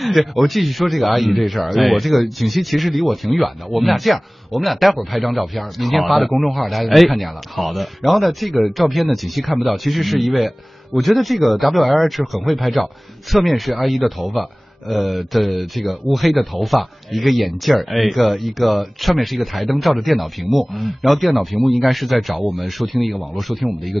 对，我继续说这个阿姨这事儿。哎我这个景熙其实离我挺远的，我们俩嗯这样，我们俩待会儿拍张照片，明天发的公众号，大家就看见了。好的，然后呢，这个照片呢，景熙看不到，其实是一位，我觉得这个 W L H 很会拍照，侧面是阿姨的头发。呃的这个乌黑的头发，一个眼镜儿，哎一个一个上面是一个台灯照着电脑屏幕，嗯然后电脑屏幕应该是在找我们收听的一个网络收听我们的一个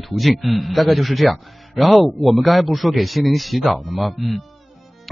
途径，嗯嗯大概就是这样。然后我们刚才不是说给心灵洗澡的吗？嗯，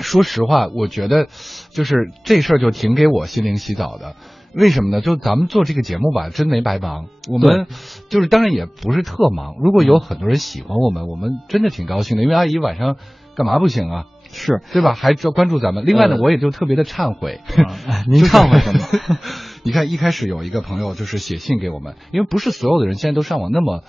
说实话，我觉得就是这事儿就挺给我心灵洗澡的。为什么呢？就咱们做这个节目吧，真没白忙。我们就是当然也不是特忙。如果有很多人喜欢我们，我们真的挺高兴的。因为阿姨晚上干嘛不行啊？是对吧？还关注咱们。另外呢，呃我也就特别的忏悔。啊您忏悔什么？你看，一开始有一个朋友就是写信给我们，因为不是所有的人现在都上网那么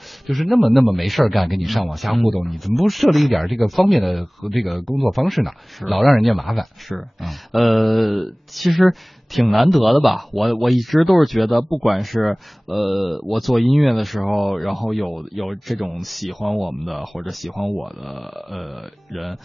就是那么那么没事儿干，跟你上网瞎互动，你怎么不设立一点这个方便的和这个工作方式呢？是老让人家麻烦。是，嗯呃，其实挺难得的吧。我我一直都是觉得，不管是呃我做音乐的时候，然后有有这种喜欢我们的或者喜欢我的呃人。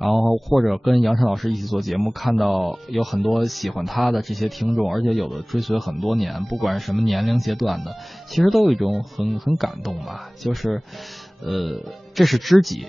然后或者跟杨晨老师一起做节目，看到有很多喜欢他的这些听众，而且有的追随很多年，不管是什么年龄阶段的，其实都有一种很很感动吧。就是，呃，这是知己，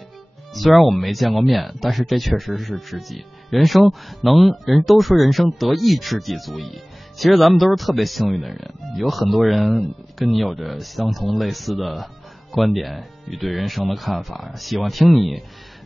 虽然我们没见过面，但是这确实是知己。人生能人都说人生得一知己足矣，其实咱们都是特别幸运的人，有很多人跟你有着相同类似的观点与对人生的看法，喜欢听你。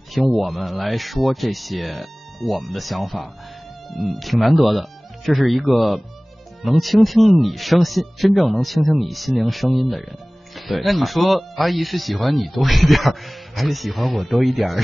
听我们来说这些我们的想法，嗯，挺难得的。这是一个能倾听你声心，真正能倾听你心灵声音的人。对，那你说阿姨是喜欢你多一点儿，还是喜欢我多一点儿呢？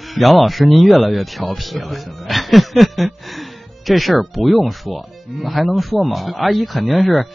杨老师，您越来越调皮了，现在 这事儿不用说，那还能说吗？阿姨肯定是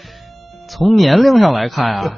从年龄上来看啊，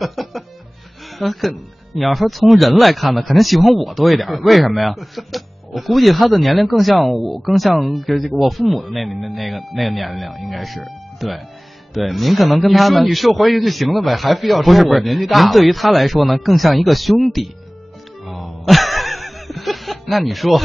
那肯。你要说从人来看呢，肯定喜欢我多一点。为什么呀？我估计他的年龄更像我，更像这这个我父母的那那那个那个年龄，应该是对对。您可能跟他们，你受欢迎就行了呗，还非要不是不是年纪大？您对于他来说呢，更像一个兄弟。哦，那你说，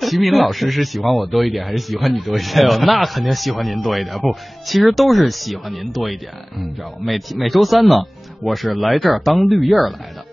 齐明老师是喜欢我多一点，还是喜欢你多一点？哎呦，那肯定喜欢您多一点。不，其实都是喜欢您多一点，你，知道吗？每每周三呢。我是来这儿当绿叶来的，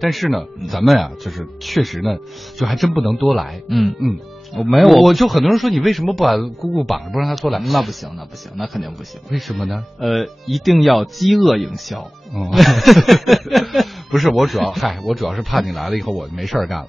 但是呢，咱们呀，就是确实呢，就还真不能多来。嗯嗯，我没有，我就很多人说你为什么不把姑姑绑着不让她多来？那不行，那不行，那肯定不行。为什么呢？呃，一定要饥饿营销。哦，不是，我主要嗨，我主要是怕你来了以后我没事儿干了。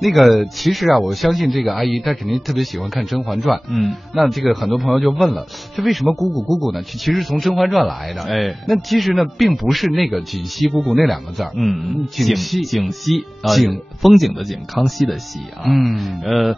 那个其实啊，我相信这个阿姨她肯定特别喜欢看《甄嬛传》。嗯，那这个很多朋友就问了，这为什么姑姑姑姑呢？其其实从《甄嬛传》来的。哎，那其实呢，并不是那个锦溪姑姑那两个字儿。嗯，锦溪锦溪景风景的景，康熙的熙啊。嗯，呃，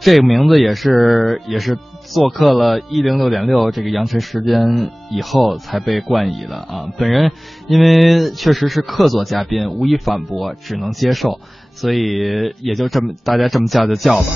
这个名字也是也是做客了一零六点六这个扬尘时间以后才被冠以的啊。本人因为确实是客座嘉宾，无以反驳，只能接受。所以也就这么，大家这么叫就叫吧。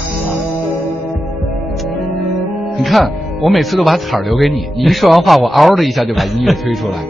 你看，我每次都把彩儿留给你，你一说完话，我嗷的一下就把音乐推出来。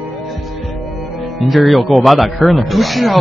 您这是又给我挖大坑呢？不是啊，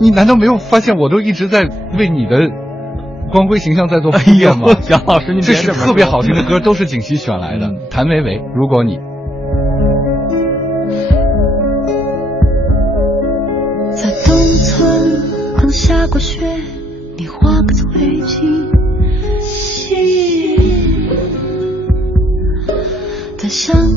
你难道没有发现我都一直在为你的光辉形象在做铺垫吗？杨老师，您这是特别好听的歌，都是景熙选来的。嗯、谭维维，如果你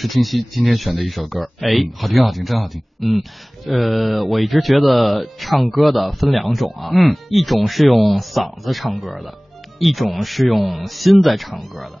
是清晰今天选的一首歌，哎嗯好听好听，真好听。嗯，呃，我一直觉得唱歌的分两种啊，嗯，一种是用嗓子唱歌的，一种是用心在唱歌的。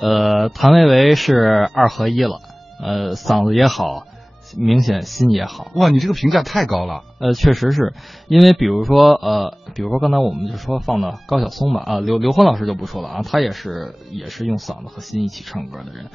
呃，谭维维是二合一了，呃，嗓子也好，明显心也好。哇，你这个评价太高了。呃，确实是因为，比如说，呃，比如说刚才我们就说放到高晓松吧，啊，刘刘欢老师就不说了啊，他也是也是用嗓子和心一起唱歌的人。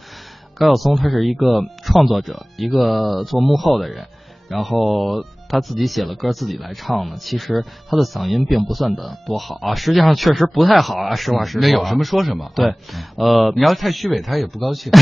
高晓松他是一个创作者，一个做幕后的人，然后他自己写了歌自己来唱呢。其实他的嗓音并不算的多好啊，实际上确实不太好啊，实话实说、那有什么？说什么。对啊，呃，你要太虚伪，他也不高兴。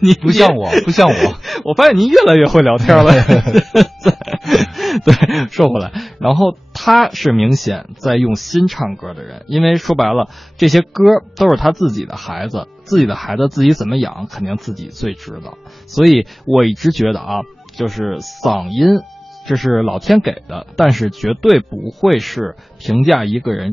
你不像我，不像我。我发现您越来越会聊天了。对，说回来，然后他是明显在用心唱歌的人，因为说白了，这些歌都是他自己的孩子，自己的孩子自己怎么养，肯定自己最知道。所以我一直觉得啊，就是嗓音。这是老天给的，但是绝对不会是评价一个人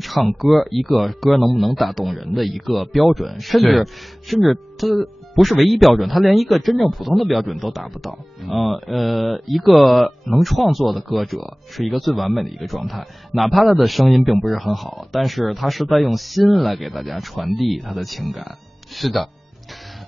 唱歌、一个歌能不能打动人的一个标准，甚至甚至他不是唯一标准，他连一个真正普通的标准都达不到。嗯呃呃，一个能创作的歌者是一个最完美的一个状态，哪怕他的声音并不是很好，但是他是在用心来给大家传递他的情感。是的，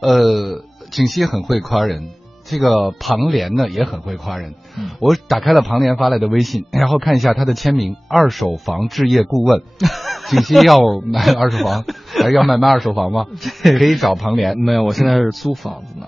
呃，景熙很会夸人，这个庞莲呢也很会夸人。嗯我打开了庞莲发来的微信，然后看一下他的签名：二手房置业顾问。景熙要买二手房，还 是要买卖二手房吗？可以找庞莲。没有，我现在是租房子呢。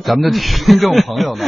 咱们的听众朋友呢，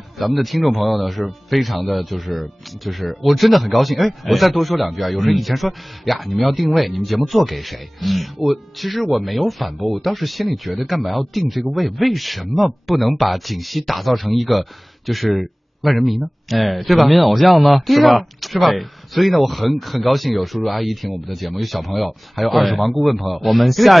咱们的听众朋友呢是非常的，就是就是，我真的很高兴。哎，我再多说两句啊，有时候以前说呀，你们要定位，你们节目做给谁？嗯，我其实我没有反驳，我倒是心里觉得，干嘛要定这个位？为什么不能把景熙打造成一个就是万人迷呢？哎，对吧全民偶像呢，对是吧？是吧对？所以呢，我很很高兴有叔叔阿姨听我们的节目，有小朋友，还有二手房顾问朋友。我们下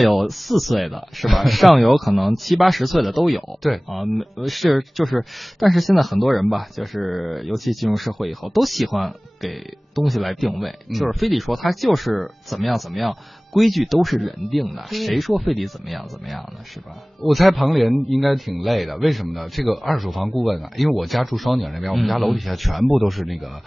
有四岁的是吧？上有可能七八十岁的都有。对啊，没是就是，但是现在很多人吧，就是尤其进入社会以后，都喜欢给东西来定位，嗯就是非得说他就是怎么样怎么样，规矩都是人定的，谁说非得怎么样怎么样呢？是吧？我猜庞联应该挺累的，为什么呢？这个二手房顾问啊，因为我家住双井那边，我们家嗯楼底下全部都是那个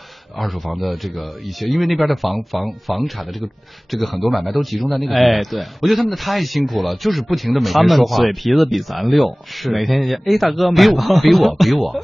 二手房的这个一些，因为那边的房房房产的这个这个很多买卖都集中在那个地方。哎，对。我觉得他们的太辛苦了，就是不停的每天说话。嘴皮子比咱溜，是每天也哎大哥比我比我比我。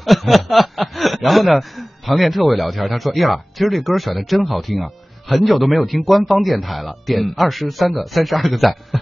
然后呢，庞联特会聊天，他说：“哎呀，今儿这歌选的真好听啊，很久都没有听官方电台了，点嗯。二十三个、三十二个赞。”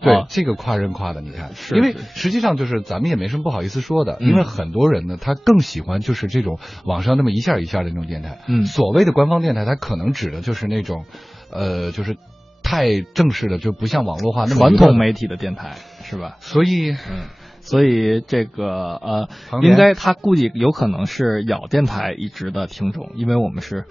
对哦，这个夸人夸的，你看，因为实际上就是咱们也没什么不好意思说的，嗯。因为很多人呢，他更喜欢就是这种网上那么一下一下的那种电台。嗯。所谓的官方电台，它可能指的就是那种，呃，就是太正式的，就不像网络化那么传统媒体的电台是吧？所以，嗯，所以这个呃应该他估计有可能是咬电台一直的听众，因为我们是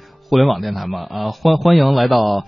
互联网电台嘛啊、欢欢迎来到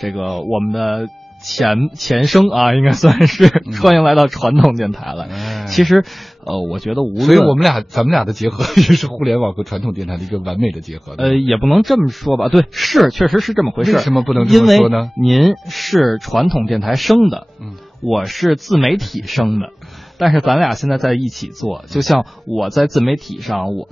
这个我们的前前生啊，应该算是、欢迎来到传统电台了。其实呃，我觉得无论所以我们俩咱们俩的结合也是互联网和传统电台的一个完美的结合。呃，也不能这么说吧，对，是确实是这么回事。为什么不能这么说呢您是传统电台生的，嗯，我是自媒体生的，但是咱俩现在在一起做，就像我在自媒体上我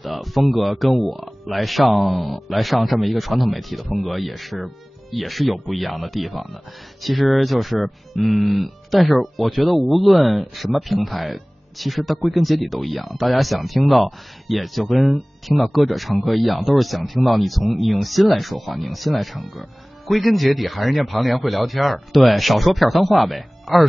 的风格跟我来上来上这么一个传统媒体的风格也是也是有不一样的地方的。其实就是嗯，但是我觉得无论什么平台。其实它归根结底都一样，大家想听到，也就跟听到歌者唱歌一样，都是想听到你从你用心来说话，你用心来唱歌。归根结底还是人家庞联会聊天儿，对，少说片儿汤话呗。二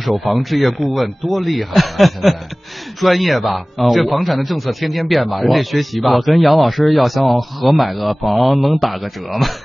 手房置业顾问多厉害啊！现在专业吧？啊这房产的政策天天变吧，人得学习吧我。跟杨老师要想往合买个房，能打个折吗？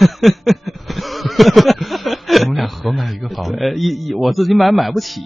我们俩合买一个房，呃，一一我自己买买不起。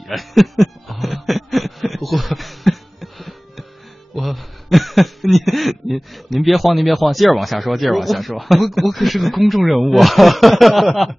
我我您您 您别慌，您别慌，接着往下说，接着往下说。我我可是个公众人物啊。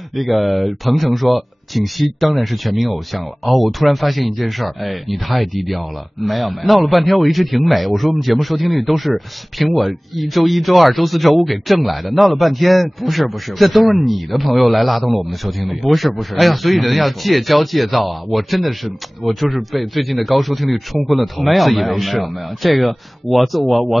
那个鹏程说，景熙当然是全民偶像了。哦，我突然发现一件事儿，哎，你太低调了。没有没有，闹了半天，我一直挺美。我说我们节目收听率都是凭我一周一、周二、周四周五给挣来的。闹了半天，不是不是，这都是你的朋友来拉动了我们的收听率。不是不是。哎呀，所以人要。戒骄戒躁啊！我真的是，我就是被最近的高收听率冲昏了头，没有自以没有没有为是了。没有，这个我做我我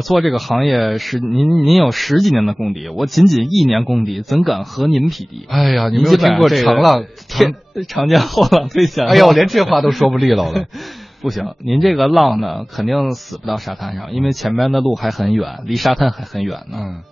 做这个行业是您您有十几年的功底，我仅仅一年功底，怎敢和您匹敌？哎呀，你您没有听过长浪天长江后浪推前浪。哎呀，我连这话都说不利落了。不行，您这个浪呢，肯定死不到沙滩上，因为前面的路还很远，离沙滩还很远呢。嗯，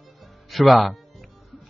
是吧？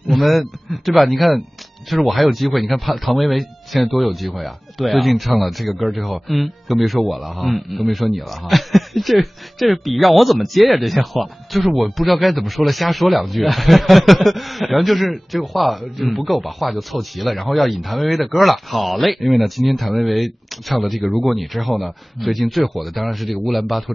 我们对吧？你看，就是我还有机会。你看，潘唐薇薇现在多有机会啊！对啊最近唱了这个歌之后，嗯，更别说我了哈，嗯嗯更别说你了哈。这这是比让我怎么接呀？这些话就是我不知道该怎么说了，瞎说两句，然后就是这个话这个不够，把话就凑齐了，然后要引谭维维的歌了。好嘞，因为呢，今天谭维维唱了这个《如果你》之后呢，最近最火的当然是这个《乌兰巴托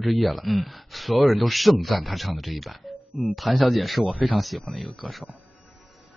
之夜》了。嗯，所有人都盛赞她唱的这一版。嗯，谭小姐是我非常喜欢的一个歌手。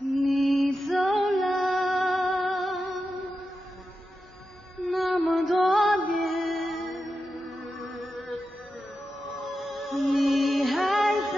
你走了那么多年，你还在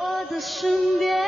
我的身边。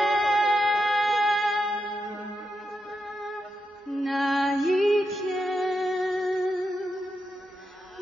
那一天，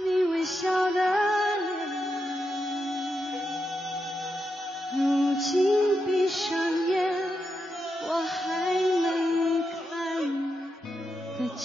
你微笑的如今闭上眼，我还没看得见。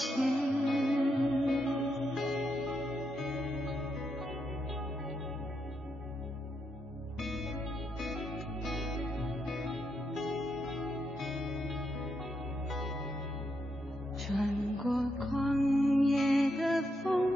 穿过旷野的风，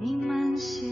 弥漫些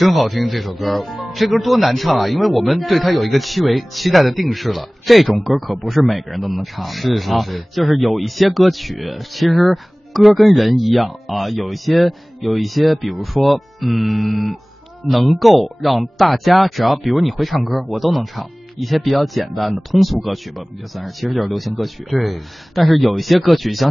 真好听这首歌，这歌多难唱啊！因为我们对它有一个期为期待的定式了。这种歌可不是每个人都能唱的，啊是是是就是有一些歌曲，其实歌跟人一样啊，有一些有一些，比如说，嗯，能够让大家只要，比如你会唱歌，我都能唱。一些比较简单的通俗歌曲吧，就算是，其实就是流行歌曲。对，但是有一些歌曲像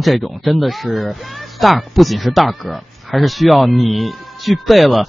这种，真的是大，不仅是大歌，还是需要你具备了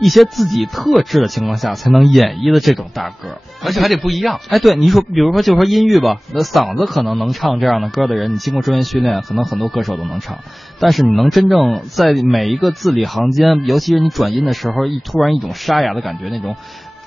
一些自己特质的情况下才能演绎的这种大歌。而且还得不一样。哎，对，你说，比如说，就说音域吧，那嗓子可能能唱这样的歌的人，你经过专业训练，可能很多歌手都能唱。但是你能真正在每一个字里行间，尤其是你转音的时候，一突然一种沙哑的感觉，那种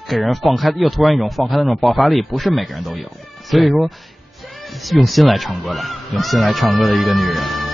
给人放开，又突然一种放开的那种爆发力，不是每个人都有。所以说，用心来唱歌吧，用心来唱歌的一个女人。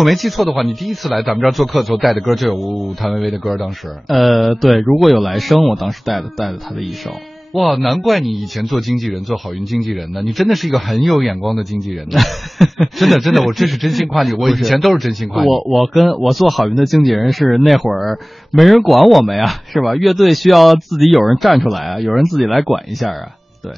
我没记错的话，你第一次来咱们这儿做客的时候带的歌就有谭维维的歌，当时。呃，对，如果有来生，我当时带的带的他的一首。哇，难怪你以前做经纪人，做好运经纪人呢，你真的是一个很有眼光的经纪人呢。真的，真的，我这是真心夸你，我以前都是真心夸你。我我跟我做好运的经纪人是那会儿没人管我们呀，是吧？乐队需要自己有人站出来啊，有人自己来管一下啊。对，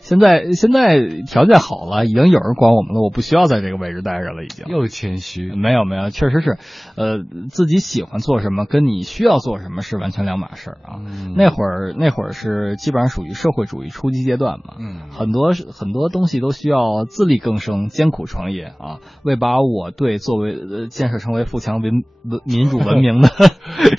现在现在条件好了，已经有人管我们了，我不需要在这个位置待着了，已经。又谦虚，没有没有，确实是，呃，自己喜欢做什么，跟你需要做什么是完全两码事儿啊。嗯那会儿那会儿是基本上属于社会主义初级阶段嘛，嗯很多很多东西都需要自力更生、艰苦创业啊，为把我队作为呃建设成为富强文文民主文明的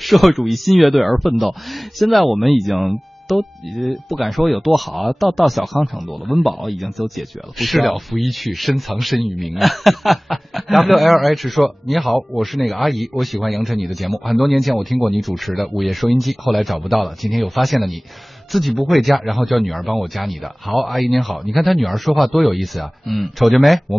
社会主义新乐队而奋斗。现在我们已经。都也不敢说有多好啊，到到小康程度了，温饱已经都解决了。事了拂衣去，深藏身与名啊。W L H 说：“你好，我是那个阿姨，我喜欢杨晨你的节目。很多年前我听过你主持的午夜收音机，后来找不到了，今天又发现了你，自己不会加，然后叫女儿帮我加你的。好，阿姨您好，你看她女儿说话多有意思啊。嗯，瞅见没？我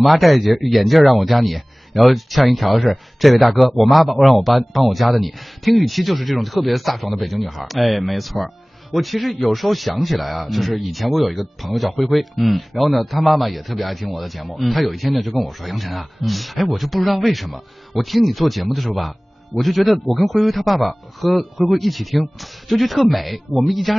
妈戴眼眼镜让我加你，然后像一条是这位大哥，我妈帮让我帮帮我加的你。听语气就是这种特别飒爽的北京女孩。哎，没错。我其实有时候想起来啊，就是以前我有一个朋友叫灰灰，嗯，然后呢，他妈妈也特别爱听我的节目。嗯他有一天呢就跟我说：“杨晨啊，嗯，哎，我就不知道为什么，我听你做节目的时候吧，我就觉得我跟灰灰他爸爸和灰灰一起听，就觉得特美。我们一家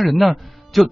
人呢，就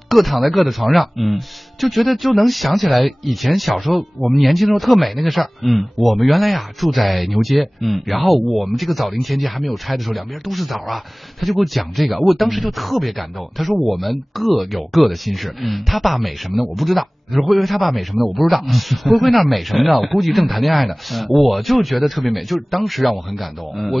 各躺在各的床上，嗯就觉得就能想起来以前小时候我们年轻的时候特美那个事儿。嗯我们原来呀住在牛街，嗯，然后我们这个枣林天街还没有拆的时候，两边都是枣啊。他就给我讲这个，我当时就特别感动。他说我们各有各的心事，嗯他爸美什么呢？我不知道。就是灰灰他爸美什么呢？我不知道。灰灰那美什么呢？我估计正谈恋爱呢。嗯我就觉得特别美，就是当时让我很感动。嗯我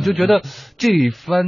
就觉得这一番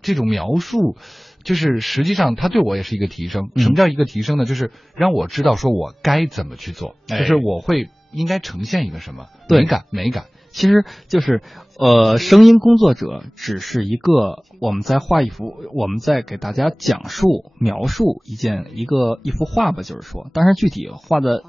这种描述。就是实际上，他对我也是一个提升。嗯什么叫一个提升呢？就是让我知道说我该怎么去做，哎就是我会应该呈现一个什么对美感，美感。其实就是，呃，声音工作者只是一个我们在画一幅，我们在给大家讲述、描述一件一个一幅画吧，就是说，但是具体画的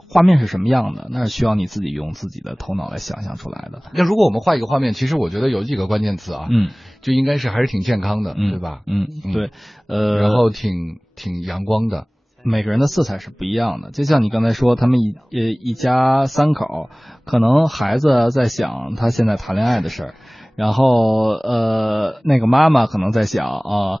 画面是什么样的，那是需要你自己用自己的头脑来想象出来的。那如果我们画一个画面，其实我觉得有几个关键词啊，嗯，就应该是还是挺健康的，嗯对吧？嗯，对，呃，然后挺挺阳光的。每个人的色彩是不一样的，就像你刚才说，他们一呃一家三口，可能孩子在想他现在谈恋爱的事儿，然后呃那个妈妈可能在想啊、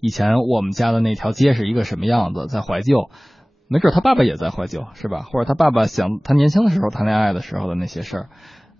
以前我们家的那条街是一个什么样子，在怀旧，没准他爸爸也在怀旧，是吧？或者他爸爸想他年轻的时候谈恋爱的时候的那些事儿，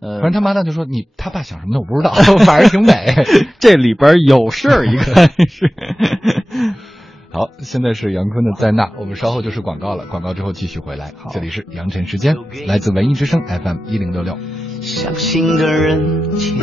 呃，反正他妈呢就说你他爸想什么呢？我不知道，反正挺美。这里边有事儿，一看是。好，现在是杨坤的在那，我们稍后就是广告了，广告之后继续回来。这里是杨晨时间，来自文艺之声 FM 一零六六。相信的人间，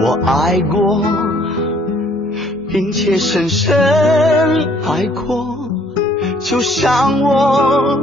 我爱过，并且深深爱过，就像我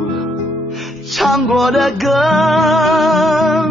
唱过的歌，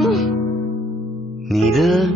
你的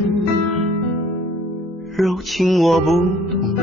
柔情我不懂，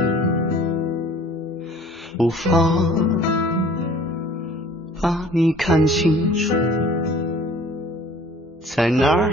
无法把你看清楚，在哪儿，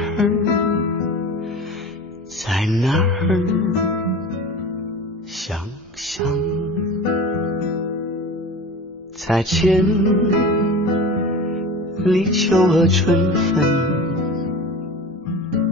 在哪儿想象，再见，立秋和春分，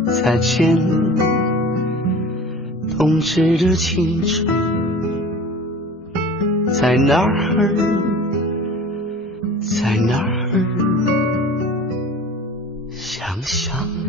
再见冬至的青春，在哪儿，在哪儿？想想。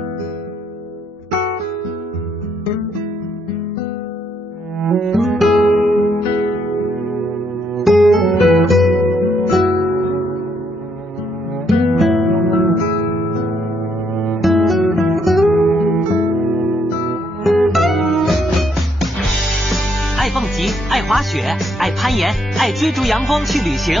爱追逐阳光去旅行。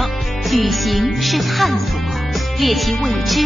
旅行是探索，猎奇未知，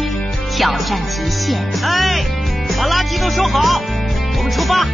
挑战极限。哎，把垃圾都收好，我们出发。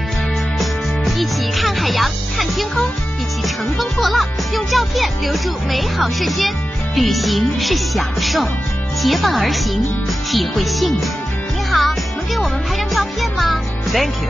一起看海洋，看天空，一起乘风破浪，用照片留住美好瞬间。旅行是享受，结伴而行，体会幸福。您好，能给我们拍张照片吗 Thank you。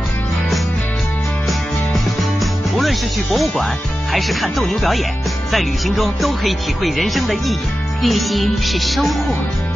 无论是去博物馆，还是看斗牛表演，在旅行中都可以体会人生的意义。旅行是收获，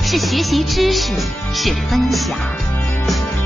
是学习知识，是分享。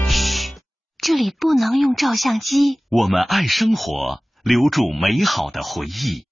嘘，这里不能用照相机。我们爱生活，留住美好的回忆；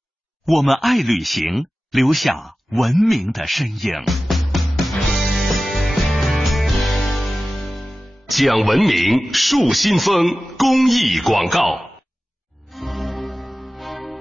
我们爱旅行，留下文明的身影。讲文明树新风公益广告。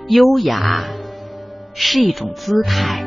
优雅是一种姿态，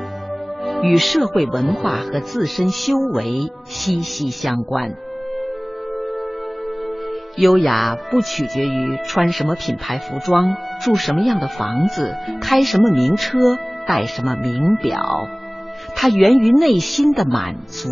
与社会文化和自身修为息息相关。优雅不取决于穿什么品牌服装、住什么样的房子、开什么名车、戴什么名表，它源于内心的满足，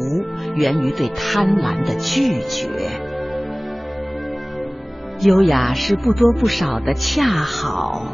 源于对贪婪的拒绝。优雅是不多不少的恰好。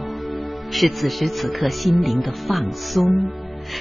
是此时此刻心灵的放松，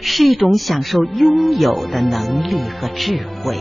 是一种享受拥有的能力和智慧。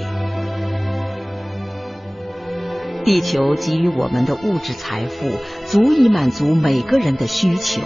地球给予我们的物质财富足以满足每个人的需求，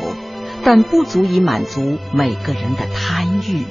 但不足以满足每个人的贪欲。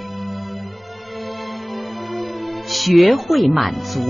学会满足，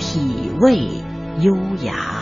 体味优雅。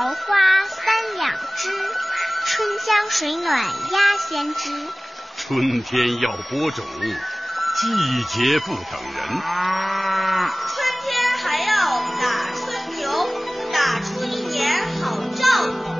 桃花三两枝，春江水暖鸭先知。春天要播种，季节不等人。春天还要打春牛，打出一年好兆头。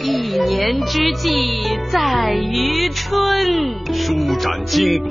一年之计在于春，舒展筋骨，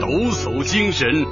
抖擞精神，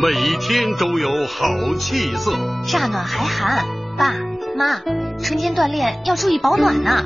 每天都有好气色。乍暖还寒，爸。妈，春天锻炼要注意保暖呢。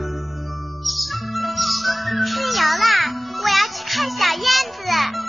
春游啦，我要去看小燕子，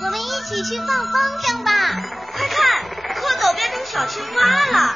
我们一起去放风筝吧。快看，蝌蚪变成小青蛙了。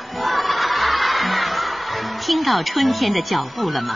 听到春天的脚步了吗？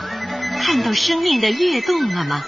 看到生命的跃动了吗？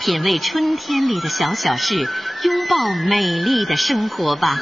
品味春天里的小小事，拥抱美丽的生活吧。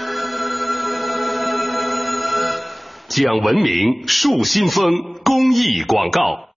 讲文明树新风公益广告。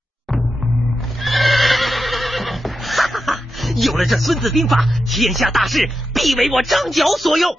哈哈哈！有了这《孙子兵法》，天下大事必为我张角所用。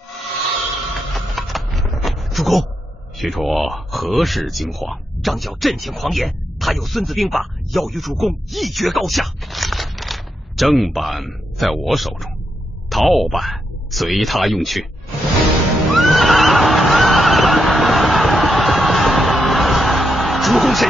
主公，许褚何事惊慌？张角阵前狂言，他有《孙子兵法》，要与主公一决高下。正版在我手中，盗版随他用去。主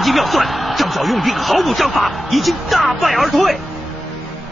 机妙算，张角用兵毫无章法，已经大败而退。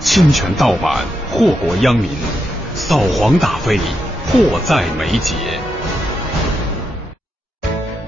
侵权盗版，祸国殃民，扫黄打非，迫在眉睫。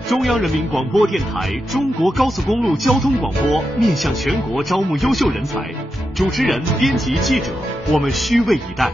中央人民广播电台中国高速公路交通广播面向全国招募优秀人才，主持人、编辑、记者，我们虚位以待。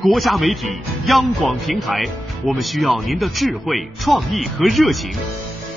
国家媒体央广平台，我们需要您的智慧、创意和热情。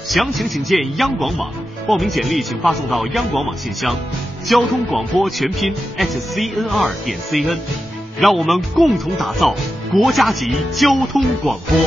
详情请见央广网，报名简历请发送到央广网信箱，交通广播全拼 @cnr 点 cn，让我们共同打造国家级交通广播。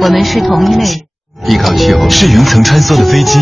我们是同一类。依靠气候是云层穿梭的飞机，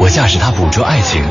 我驾驶它捕捉爱情。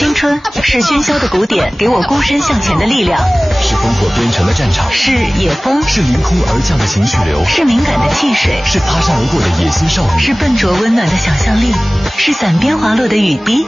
青春是喧嚣的鼓点，给我孤身向前的力量；是烽火边城的战场，是野风；是凌空而降的情绪流；是敏感的汽水；是擦身而过的野心少女；是笨拙温暖的想象力；是伞边滑落的雨滴；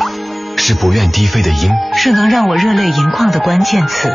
是不愿低飞的鹰；是能让我热泪盈眶的关键词。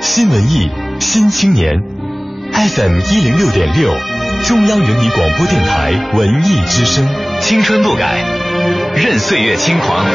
新文艺新青年，FM 一零六点六，中央人民广播电台文艺之声，青春不改，任岁月轻狂。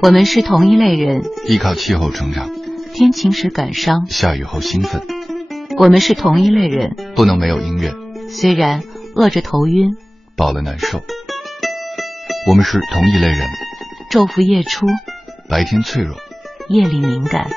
我们是同一类人，依靠气候成长，天晴时感伤，下雨后兴奋。我们是同一类人，不能没有音乐，虽然饿着头晕，饱了难受。我们是同一类人，昼伏夜出，白天脆弱，夜里敏感。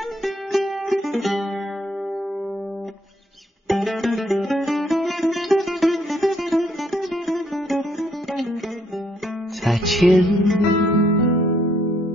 天，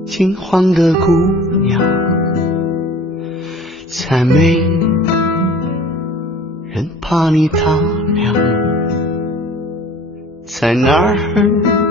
金黄的姑娘，再没人怕你打量，在哪儿？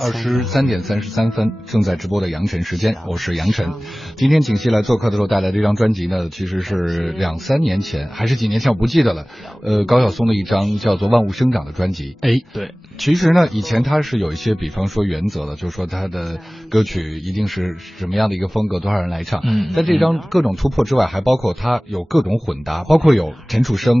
二十三点三十三分，正在直播的杨晨时间，我是杨晨。今天景熙来做客的时候带来这张专辑呢，其实是两三年前还是几年前，我不记得了。呃，高晓松的一张叫做《万物生长》的专辑。哎，对，其实呢，以前他是有一些，比方说原则的，就是说他的歌曲一定是什么样的一个风格，多少人来唱。嗯，在这张各种突破之外，还包括他有各种混搭，包括有陈楚生、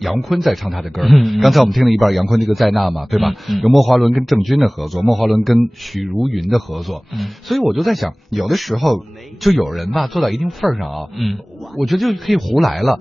杨坤在唱他的歌。嗯，刚才我们听了一半杨坤这个在那嘛，对吧？嗯，有莫华伦跟郑钧的合作，莫华伦跟许茹芸的合作。嗯，所以我就在想，有的时候就有人吧，做到一定份儿上啊，嗯，我觉得就可以胡来了。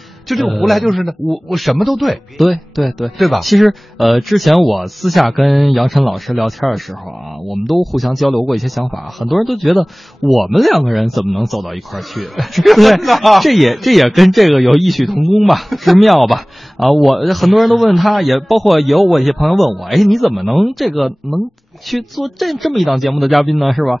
就这个胡来就是呢，我我什么都对，对对对，对吧？其实呃，之前我私下跟杨晨老师聊天的时候啊，我们都互相交流过一些想法，很多人都觉得我们两个人怎么能走到一块儿去？对，这也这也跟这个有异曲同工吧，之妙吧？啊，我很多人都问他，也包括也有我一些朋友问我，哎，你怎么能这个能去做这这么一档节目的嘉宾呢？是吧？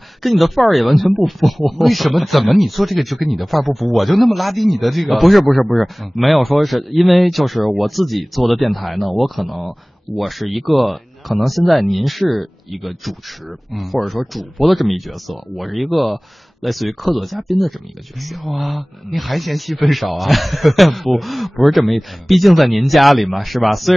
跟你的范儿也完全不符。为什么？怎么你做这个就跟你的范儿不符？我就那么拉低你的这个？不是不是不是，没有说是因为就是我自己做的电台呢，我可能我是一个，可能现在您是一个主持，嗯，或者说主播的这么一角色，我是一个类似于客座嘉宾的这么一个角色。哇，你还嫌戏份少啊？不，不是这么一，毕竟在您家里嘛，是吧？虽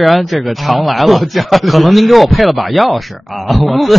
然这个常来了，可能您给我配了把钥匙啊，我自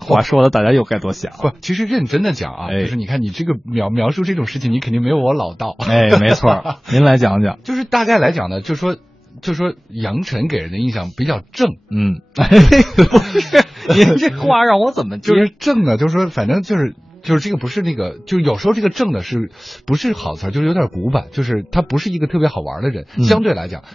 话说的大家又该多想。不，其实认真的讲啊，哎、就是你看你这个描描述这种事情，你肯定没有我老道。哎，没错，您来讲讲。就是大概来讲呢，就说。就说杨晨给人的印象比较正，嗯，不是，您这话让我怎么就是正呢？就是说，反正就是就是这个不是那个，就是有时候这个正的是不是好词儿，就是有点古板，就是他不是一个特别好玩的人，嗯、相对来讲，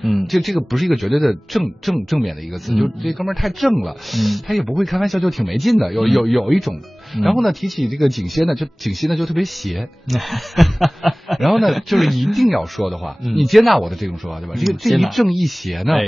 嗯，这这个不是一个绝对的正正正面的一个词，嗯、就这哥们儿太正了，嗯，他也不会开玩笑，就挺没劲的，有有有一种。嗯。然后呢，提起这个景歇呢，就景歇呢就特别邪。然后呢，就是一定要说的话，嗯、你接纳我的这种说法，对吧？这个这一正一邪呢，哎、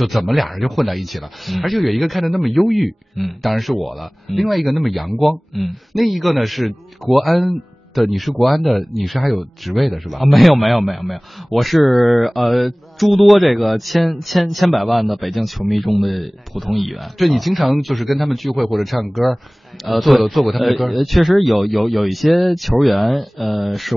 就怎么俩人就混在一起了？嗯、而且有一个看着那么忧郁，嗯，当然是我了；嗯、另外一个那么阳光，嗯，那一个呢是国安的，你是国安的，你是还有职位的是吧？啊，没有没有没有没有，我是呃诸多这个千千千百万的北京球迷中的普通一员。对你经常就是跟他们聚会或者唱歌，呃，做做过他们的歌。呃，确实有有有一些球员呃是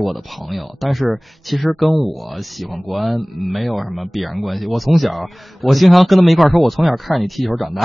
我的朋友，但是其实跟我喜欢国安没有什么必然关系。我从小我经常跟他们一块说，我从小看着你踢球长大。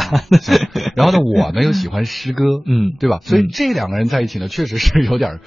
然后呢，我呢又喜欢诗歌，嗯，对吧？所以这两个人在一起呢，确实是有点。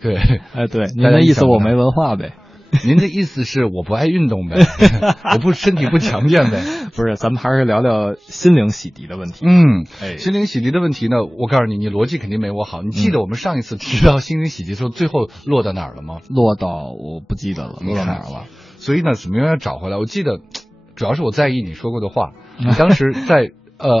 对，哎，对，您的意思我没文化呗？您的意思是我不爱运动呗？我不身体不强健呗？不是，咱们还是聊聊心灵洗涤的问题。嗯，哎，心灵洗涤的问题呢，我告诉你，你逻辑肯定没我好。你记得我们上一次提到心灵洗涤的时候，最后落到哪儿了吗？落到我不记得了，落到哪儿了？所以呢，怎么样要找回来？我记得，主要是我在意你说过的话。你当时在。呃，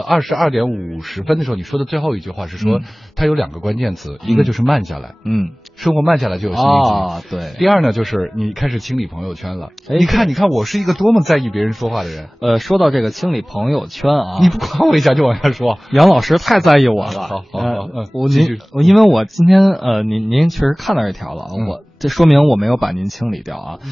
二十二点五十分的时候，你说的最后一句话是说，它有两个关键词，一个就是慢下来，嗯，生活慢下来就有心理啊，对。第二呢，就是你开始清理朋友圈了。你看，你看，我是一个多么在意别人说话的人。呃，说到这个清理朋友圈啊，你不管我一下就往下说，杨老师太在意我了。好好好，我您我因为我今天呃，您您确实看到这条了，我。这说明我没有把您清理掉啊！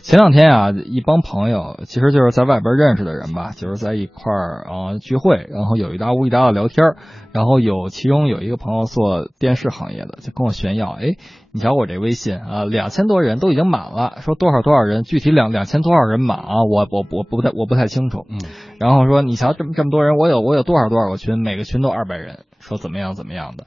前两天啊，一帮朋友，其实就是在外边认识的人吧，就是在一块儿啊聚会，然后有一搭无一搭的聊天然后有其中有一个朋友做电视行业的，就跟我炫耀，哎，你瞧我这微信啊，两千多人都已经满了，说多少多少人，具体两两千多少人满啊，我我我不太我不太清楚，嗯，然后说你瞧这么这么多人，我有我有多少多少个群，每个群都二百人，说怎么样怎么样的。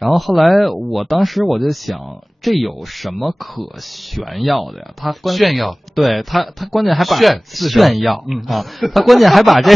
然后后来，我当时我就想，这有什么可炫耀的呀？他炫耀，对他，他关键还把炫炫耀，嗯啊，他关键还把这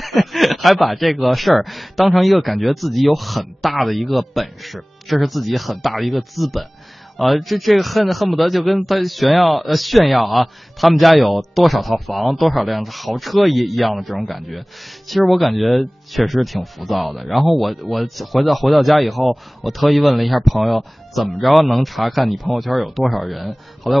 还把这个事儿当成一个感觉自己有很大的一个本事，这是自己很大的一个资本。啊，这这个恨恨不得就跟他炫耀呃炫耀啊，他们家有多少套房，多少辆豪车一一样的这种感觉。其实我感觉确实挺浮躁的。然后我我回到回到家以后，我特意问了一下朋友，怎么着能查看你朋友圈有多少人？后来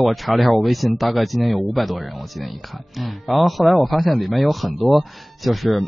我查了一下我微信，大概今年有五百多人。我今天一看，嗯，然后后来我发现里面有很多，就是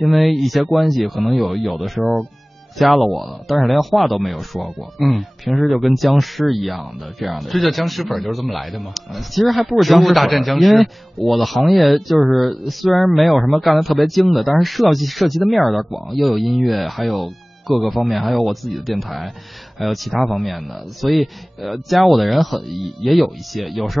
因为一些关系，可能有有的时候。加了我了，但是连话都没有说过。嗯，平时就跟僵尸一样的这样的。这叫僵尸粉就是这么来的吗？其实还不是僵尸大战僵尸。因为我的行业就是虽然没有什么干的特别精的，但是涉及涉及的面有点广，又有音乐，还有各个方面，还有我自己的电台，还有其他方面的，所以呃，加我的人很也有一些。有时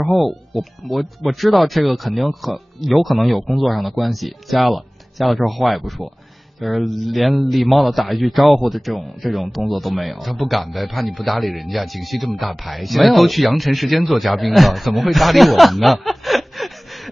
候我我我知道这个肯定可有可能有工作上的关系，加了加了之后话也不说。就是连礼貌的打一句招呼的这种这种动作都没有，他不敢呗，怕你不搭理人家。景熙这么大牌，现在都去阳晨时间做嘉宾了，怎么会搭理我们呢？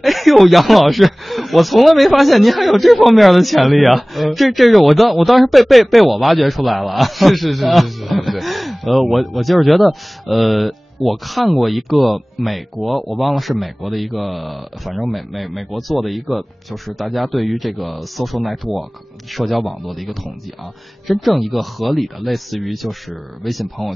哎呦，杨老师，我从来没发现您还有这方面的潜力啊！这这是我当我当时被被被我挖掘出来了啊！是是是是是，对，呃，我我就是觉得，呃。我看过一个美国，我忘了是美国的一个，反正美美美国做的一个，就是大家对于这个 social network 社交网络的一个统计啊，真正一个合理的，类似于就是微信朋友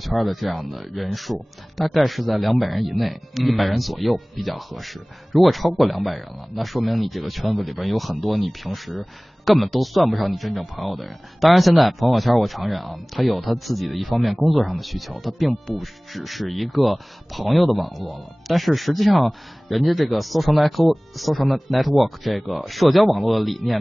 圈的这样的人数，大概是在两百人以内，一百人左右比较合适。如果超过两百人了，那说明你这个圈子里边有很多你平时。根本都算不上你真正朋友的人。当然，现在朋友圈我承认啊，他有他自己的一方面工作上的需求，他并不只是一个朋友的网络了。但是实际上，人家这个 social network social network 这个社交网络的理念，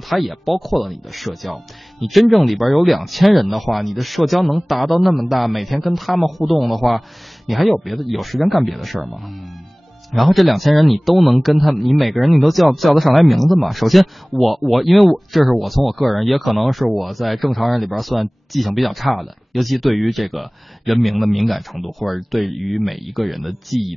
它也包括了你的社交。你真正里边有两千人的话，你的社交能达到那么大，每天跟他们互动的话，你还有别的有时间干别的事儿吗？嗯。然后这两千人你都能跟他，你每个人你都叫叫得上来名字吗？首先，我我因为我这是我从我个人，也可能是我在正常人里边算记性比较差的，尤其对于这个人名的敏感程度，或者对于每一个人的记忆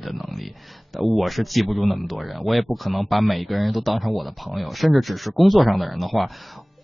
的能力，我是记不住那么多人，我也不可能把每一个人都当成我的朋友，甚至只是工作上的人的话，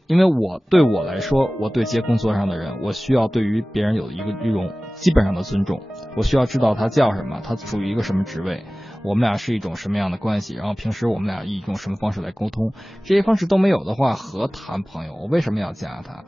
因为我对我来说，我对接工作上的人，我需要对于别人有一个一种基本上的尊重，我需要知道他叫什么，他处于一个什么职位。我们俩是一种什么样的关系？然后平时我们俩以一种什么方式来沟通？这些方式都没有的话，何谈朋友？我为什么要加他？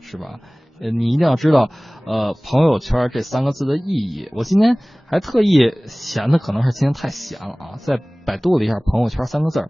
是吧？呃，你一定要知道，呃，朋友圈这三个字的意义。我今天还特意闲的，可能是今天太闲了啊，在百度了一下“朋友圈”三个字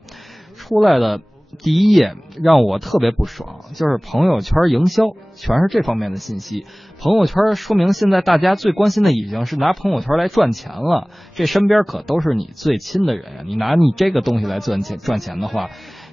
出来的。第一页让我特别不爽，就是朋友圈营销，全是这方面的信息。朋友圈说明现在大家最关心的已经是拿朋友圈来赚钱了，这身边可都是你最亲的人呀。你拿你这个东西来赚钱赚钱的话，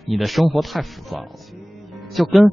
你的生活太浮躁了。就跟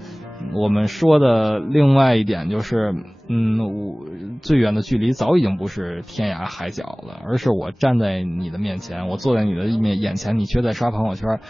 我们说的另外一点就是，嗯，我最远的距离早已经不是天涯海角了，而是我站在你的面前，我坐在你的面眼前，你却在刷朋友圈，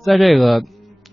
在这个。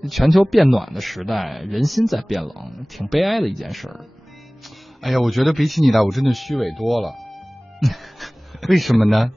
全球变暖的时代，人心在变冷，挺悲哀的一件事儿。哎呀，我觉得比起你来，我真的虚伪多了。为什么呢？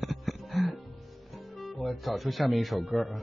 我我找出下面一首歌啊，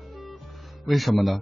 为什么呢？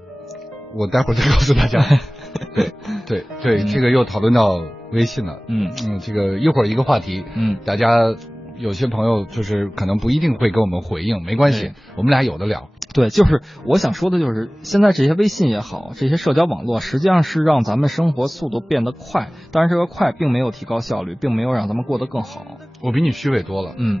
我待会儿再告诉大家。对对对，这个又讨论到微信了。嗯嗯，这个一会儿一个话题，嗯，大家有些朋友就是可能不一定会给我们回应，没关系，我们俩有的聊。对，就是我想说的，就是现在这些微信也好，这些社交网络，实际上是让咱们生活速度变得快，但是这个快并没有提高效率，并没有让咱们过得更好。我比你虚伪多了。嗯，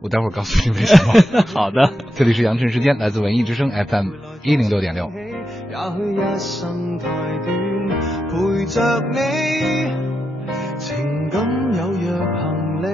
我待会儿告诉你为什么。好的，这里是杨晨时间，来自文艺之声 FM 一零六点六。也许一生太短，陪着你，情感有若行李，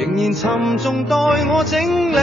仍然沉重待我整理。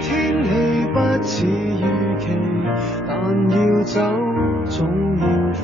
天氣不似預期，但要走總要飛，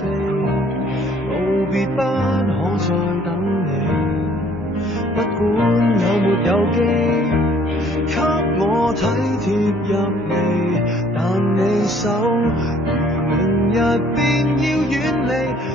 告別不可再等你，不管有沒有機，給我體貼入微，但你手如明日便要遠離，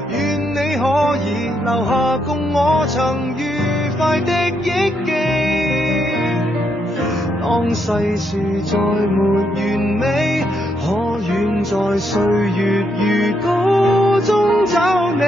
願你可以留下共我曾愉快的。憶記。當世事再沒完美，可願在歲月如歌中找你？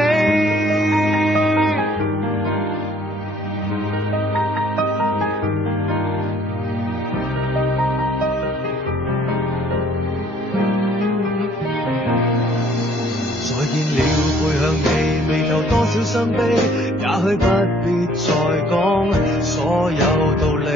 再見了，背向你，未留多少傷悲，也許不必再講所有道理。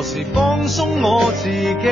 何时放松我自己，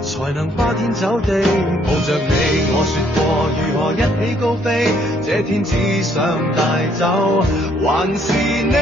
才能花天酒地抱着你？我说过如何一起高飞，这天只想带走，还是你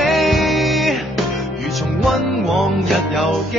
如重温往日游记，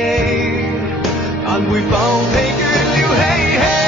但会否疲倦了嬉戏？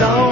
但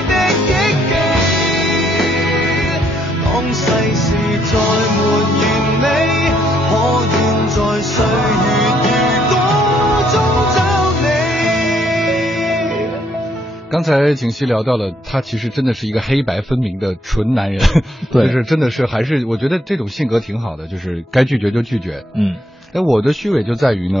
刚才景熙聊到了，他其实真的是一个黑白分明的纯男人，对。就是真的是还是我觉得这种性格挺好的，就是该拒绝就拒绝。嗯，哎，我的虚伪就在于呢，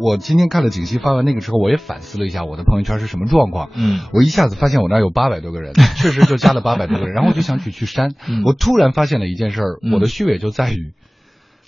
我今天看了景熙发完那个之后，我也反思了一下我的朋友圈是什么状况。嗯，我一下子发现我那儿有八百多个人，确实就加了八百多个人，然后我就想去去删。嗯。我突然发现了一件事儿，嗯。我的虚伪就在于，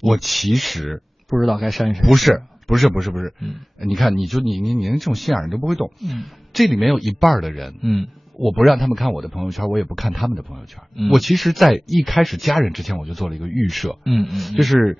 我其实不知道该删谁。不是不是不是不是，嗯。你看你就你你你连这种心眼儿你都不会动，嗯这里面有一半的人，嗯我不让他们看我的朋友圈，我也不看他们的朋友圈。嗯我其实，在一开始加人之前，我就做了一个预设，嗯嗯，就是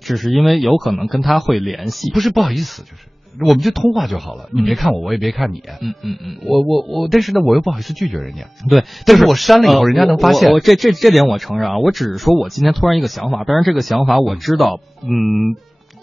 只是因为有可能跟他会联系。不是不好意思，就是我们就通话就好了，你别看我，我也别看你。嗯嗯嗯，我我我，但是呢，我又不好意思拒绝人家。对，但是我删了以后，呃人家能发现我我这这这点我承认啊，我只是说我今天突然一个想法，但是这个想法我知道，嗯，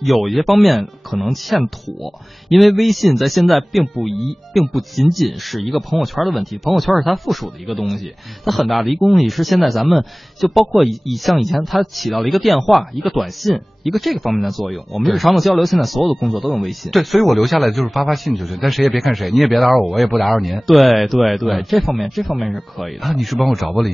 有一些方面可能欠妥，因为微信在现在并不一，并不仅仅是一个朋友圈的问题，朋友圈是它附属的一个东西，它很大的一个东西是现在咱们就包括以以像以前它起到了一个电话、一个短信、一个这个方面的作用，我们日常的交流现在所有的工作都用微信。对，所以我留下来就是发发信就行，但谁也别看谁，你也别打扰我，我也不打扰您。对对对，嗯这方面这方面是可以的。啊，你是帮我找拨了一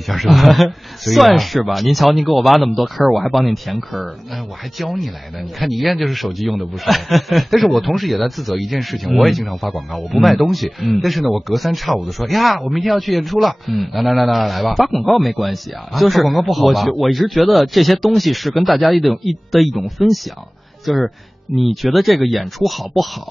下是吧？啊算是吧。您瞧，您给我挖那么多坑儿，我还帮您填坑儿。哎，我还教你来呢。你看你一看就是手机用的不少，但是我同时也在自责一件事情，嗯。我也经常发广告，我不卖东西，嗯。但是呢，我隔三差五的说呀，我明天要去演出了，嗯，来来来来来吧，发广告没关系啊，啊就是广告不好吧？我觉我一直觉得这些东西是跟大家一种一的一种分享，就是你觉得这个演出好不好？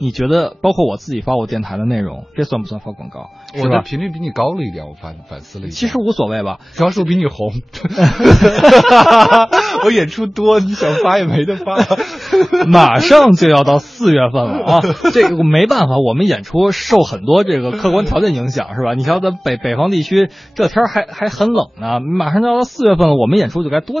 你觉得包括我自己发我电台的内容，这算不算发广告？我的频率比你高了一点，我反反思了一下。其实无所谓吧，主要是我比你红，我演出多，你想发也没得发。马上就要到四月份了啊，这个没办法，我们演出受很多这个客观条件影响，是吧？你瞧，咱北北方地区这天还还很冷呢，马上就要到四月份了，我们演出就该多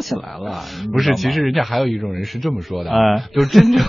起来了。不是，其实人家还有一种人是这么说的，哎，就真正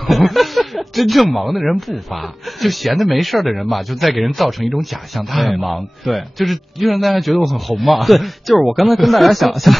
真正忙的人不发，就闲的没事的人嘛，就在给人造成一种假象，他很忙。对，就是又让大家觉得我很红嘛。对，就是我刚才跟大家想 想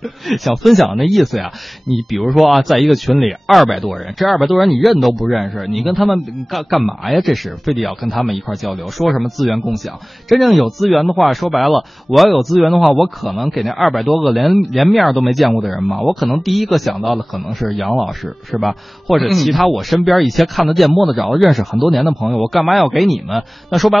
想分享的那意思呀。你比如说啊，在一个群里二百多人，这二百多人你认都不认识，你跟他们干干嘛呀？这是非得要跟他们一块交流，说什么资源共享？真正有资源的话，说白了，我要有资源的话，我可能给那二百多个连连面都没见过的人嘛，我可能第一个想到的可能是杨老师，是吧？或者其他我身边一些看得见摸得着、认识很多年的朋友，我干嘛要给你们？那说白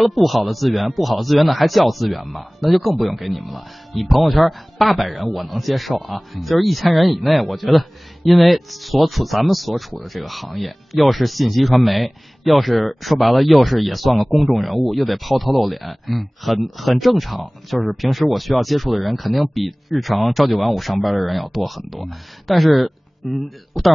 了，不好的资源，不好的资源，那还叫资源吗？那就更不用给你们了。你朋友圈八百人我能接受啊，就是一千人以内，我觉得，因为所处咱们所处的这个行业，又是信息传媒，又是说白了，又是也算个公众人物，又得抛头露脸，嗯，很很正常。就是平时我需要接触的人，肯定比日常朝九晚五上班的人要多很多。但是，嗯，但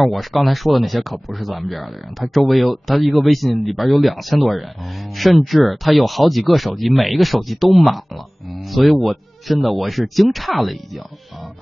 是我是刚才说的那些可不是咱们这样的人，他周围有他一个微信里边有两千多人，甚至他有好几个手机，每一个手机都满了，所以我。真的，我是惊诧了，已经啊。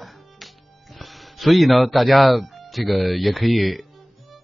所以呢，大家这个也可以，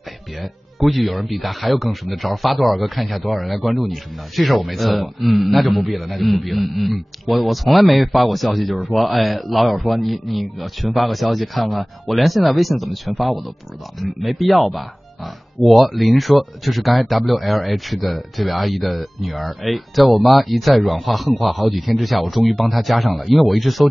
哎，别，估计有人比咱还有更什么的招，发多少个看一下多少人来关注你什么的，这事儿我没测过，嗯，那就不必了，那就不必了，嗯嗯。我我从来没发过消息，就是说，哎，老友说你你群发个消息看看，我连现在微信怎么群发我都不知道，没必要吧。啊，我林说，就是刚才 W L H 的这位阿姨的女儿，哎，在我妈一再软化横话好几天之下，我终于帮她加上了，因为我一直搜“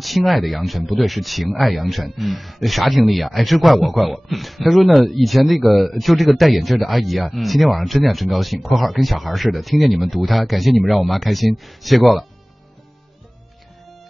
亲爱的杨晨”，不对，是“情爱杨晨”，嗯，啥听力啊？哎，这怪我，怪我。他说呢，以前那个就这个戴眼镜的阿姨啊，今天晚上真的真高兴，（括号跟小孩似的），听见你们读她，感谢你们让我妈开心，谢过了。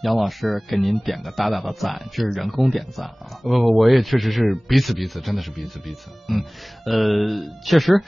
杨老师给您点个大大的赞，这是人工点赞啊！不不，我也确实是彼此彼此，真的是彼此彼此。嗯，呃，确实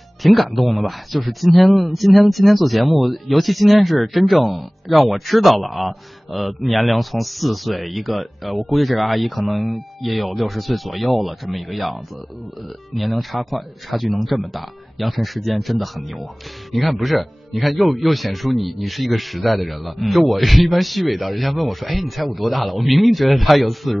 挺感动的吧？就是今天今天今天做节目，尤其今天是真正让我知道了啊，呃，年龄从四岁一个，呃，我估计这个阿姨可能也有六十岁左右了，这么一个样子，呃，年龄差快差距能这么大，杨晨时间真的很牛啊！你看不是？你看，又又显出你你是一个实在的人了。嗯、就我一般虚伪到，人家问我说：“哎，你猜我多大了？”我明明觉得他有四十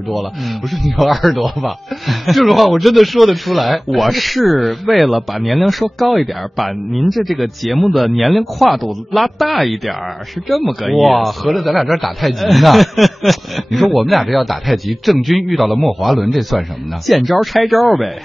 多了。嗯、我说：“你有二十多吧？”这 种话我真的说得出来。我是为了把年龄说高一点，把您这这个节目的年龄跨度拉大一点，是这么个意思。哇，合着咱俩这打太极呢？你说我们俩这要打太极，郑钧遇到了莫华伦，这算什么呢？见招拆招呗。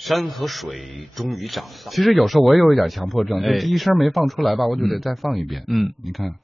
山和水终于长大。其实有时候我也有一点强迫症，就哎第一声没放出来吧，我就得再放一遍。嗯，你看，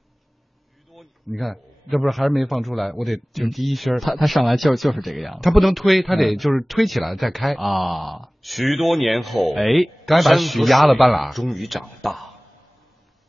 你看，这不是还是没放出来，我得就第一声。他他上来就就是这个样子，他不能推，他得就是推起来再开啊。许多年后，哎，刚才把许压了半拉，终于长大，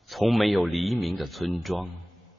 从没有黎明的村庄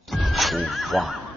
出发。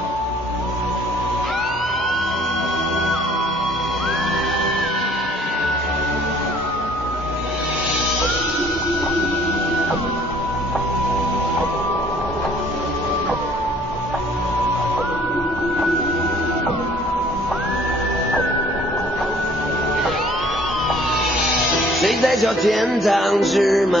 天堂之门，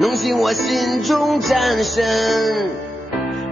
弄醒我心中战神？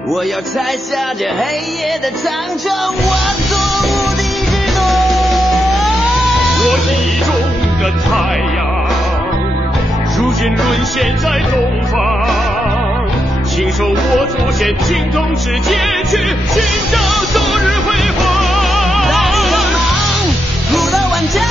我要拆下这黑夜的长城，我做无敌之盾。我记忆中的太阳，如今沦陷在东方。亲手我祖先青铜之剑去寻找昨日辉煌。大地茫茫，古道万丈，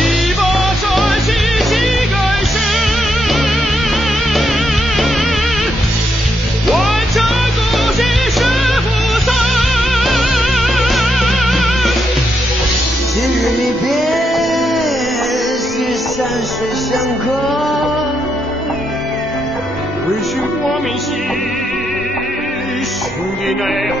奈何，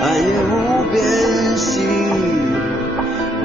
爱也无边际，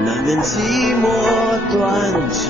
难免寂寞断肠。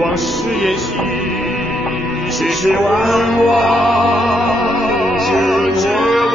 往事延续，世事万望，绝望。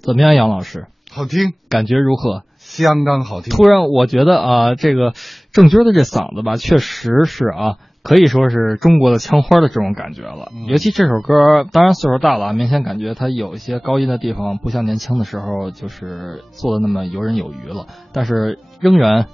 怎么样，杨老师？好听，感觉如何？相当好听。突然，我觉得啊，这个郑钧的这嗓子吧，确实是啊，可以说是中国的枪花的这种感觉了。嗯尤其这首歌，当然岁数大了，明显感觉他有一些高音的地方不像年轻的时候就是做的那么游刃有余了，但是仍然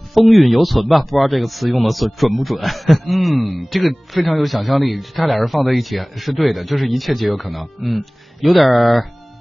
风韵犹存吧。不知道这个词用的准准不准？嗯，这个非常有想象力，他俩人放在一起是对的，就是一切皆有可能。嗯，有点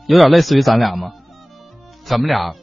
有点类似于咱俩吗？咱们俩，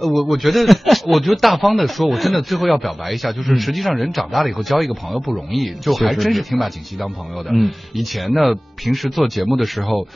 呃，我我觉得，我觉得 大方的说，我真的最后要表白一下，就是实际上人长大了以后交一个朋友不容易，就还真是挺把锦溪当朋友的。嗯，以前呢，平时做节目的时候，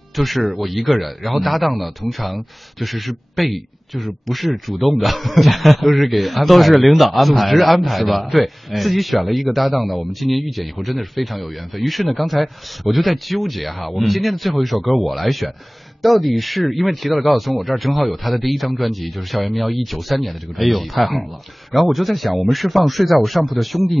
就是我一个人，然后搭档呢，通常就是是被。就是不是主动的，都是给安排，都是领导安排，组织安排是吧？对、哎、自己选了一个搭档呢，我们今年遇见以后真的是非常有缘分。于是呢，刚才我就在纠结哈，我们今天的最后一首歌我来选。嗯到底是因为提到了高晓松，我这儿正好有他的第一张专辑，就是《校园民谣》一九三年的这个专辑。哎呦，太好了、嗯！然后我就在想，我们是放睡在我上铺的兄弟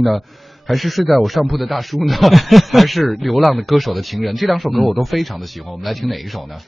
呢，还是睡在我上铺的大叔呢，还是流浪的歌手的情人？这两首歌我都非常的喜欢。嗯、我们来听哪一首呢？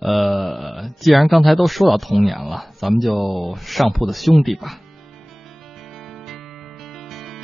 呃，既然刚才都说到童年了，咱们就上铺的兄弟吧，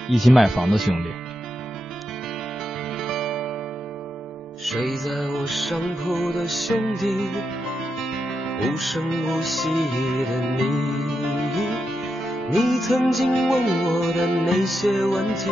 一起买房的兄弟。睡在我上铺的兄弟，无声无息的你，你曾经问我的那些问题，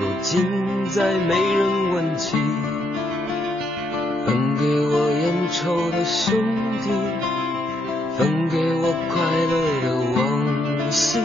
如今再没人问起。分给我烟抽的兄弟，分给我快乐的往昔，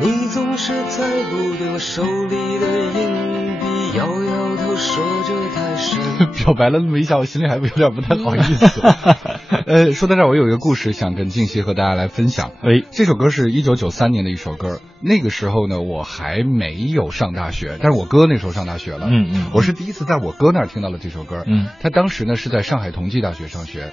你总是猜不对我手里的硬币，摇摇。表白了那么一下，我心里还有点不太好意思。呃，说到这儿，我有一个故事想跟静熙和大家来分享。哎，这首歌是一九九三年的一首歌，那个时候呢，我还没有上大学，但是我哥那时候上大学了。嗯嗯，我是第一次在我哥那儿听到了这首歌。嗯，他当时呢是在上海同济大学上学。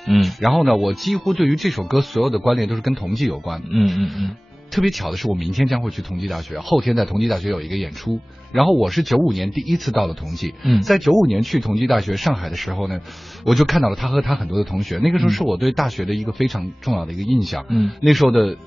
嗯，然后呢，我几乎对于这首歌所有的关联都是跟同济有关。嗯嗯嗯。特别巧的是，我明天将会去同济大学，后天在同济大学有一个演出。然后我是九五年第一次到了同济，嗯，在九五年去同济大学上海的时候呢，我就看到了他和他很多的同学。那个时候是我对大学的一个非常重要的一个印象。嗯，那时候的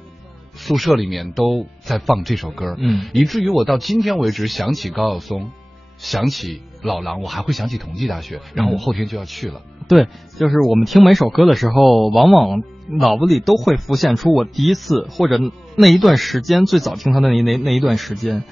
宿舍里面都在放这首歌，嗯，以至于我到今天为止想起高晓松，想起老狼，我还会想起同济大学。然后我后天就要去了。对，就是我们听每首歌的时候，往往脑子里都会浮现出我第一次或者那一段时间最早听他的那那那一段时间，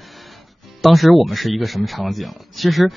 当时我们是一个什么场景？其实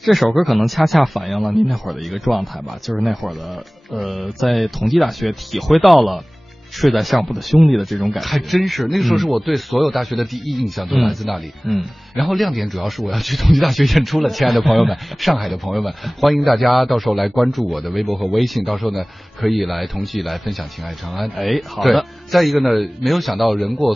这首歌可能恰恰反映了您那会儿的一个状态吧，就是那会儿的呃，在同济大学体会到了睡在上铺的兄弟的这种感觉，还真是那个时候是我对所有大学的第一印象都来自那里。嗯，然后亮点主要是我要去同济大学演出了，亲爱的朋友们，上海的朋友们，欢迎大家到时候来关注我的微博和微信，到时候呢可以来同济来分享《情爱长安》。哎，好的。再一个呢，没有想到人过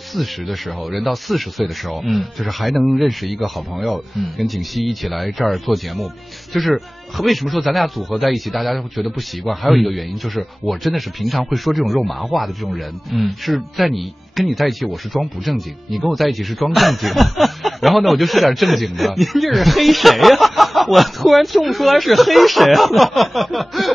四十的时候，人到四十岁的时候，嗯，就是还能认识一个好朋友，嗯，跟景熙一起来这儿做节目，就是为什么说咱俩组合在一起，大家会觉得不习惯？还有一个原因就是，我真的是平常会说这种肉麻话的这种人，嗯，是在你跟你在一起，我是装不正经，你跟我在一起是装正经，然后呢，我就说点正经的。您这是黑谁呀、啊？我突然听不出来是黑谁、啊，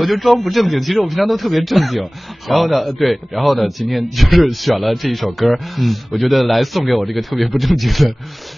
我就装不正经，其实我平常都特别正经。然后呢，对，然后呢，今天就是选了这一首歌，嗯，我觉得来送给我这个特别不正经的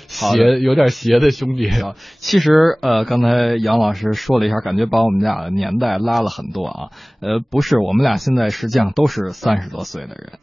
邪，有点邪的兄弟。其实呃，刚才杨老师说了一下，感觉把我们俩的年代拉了很多啊。呃，不是，我们俩现在实际上都是三十多岁的人。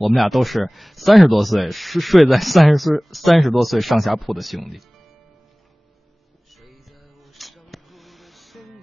我们俩都是三十多岁，睡睡在三十岁三十多岁上下铺的兄弟。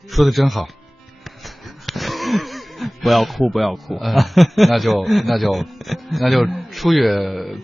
说的真好，不要哭，不要哭，嗯、那就那就那就出去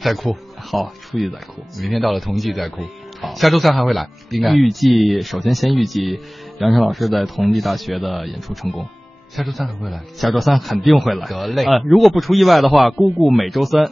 再哭。好，出去再哭。明天到了同济再哭。好，下周三还会来，应该预计首先先预计杨晨老师在同济大学的演出成功。下周三还会来？下周三肯定会来。得嘞。呃，如果不出意外的话，姑姑每周三。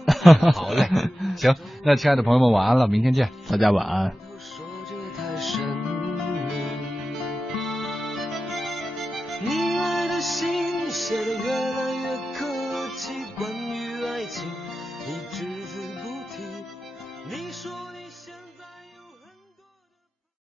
好嘞。行，那亲爱的朋友们，晚安了，明天见，大家晚安。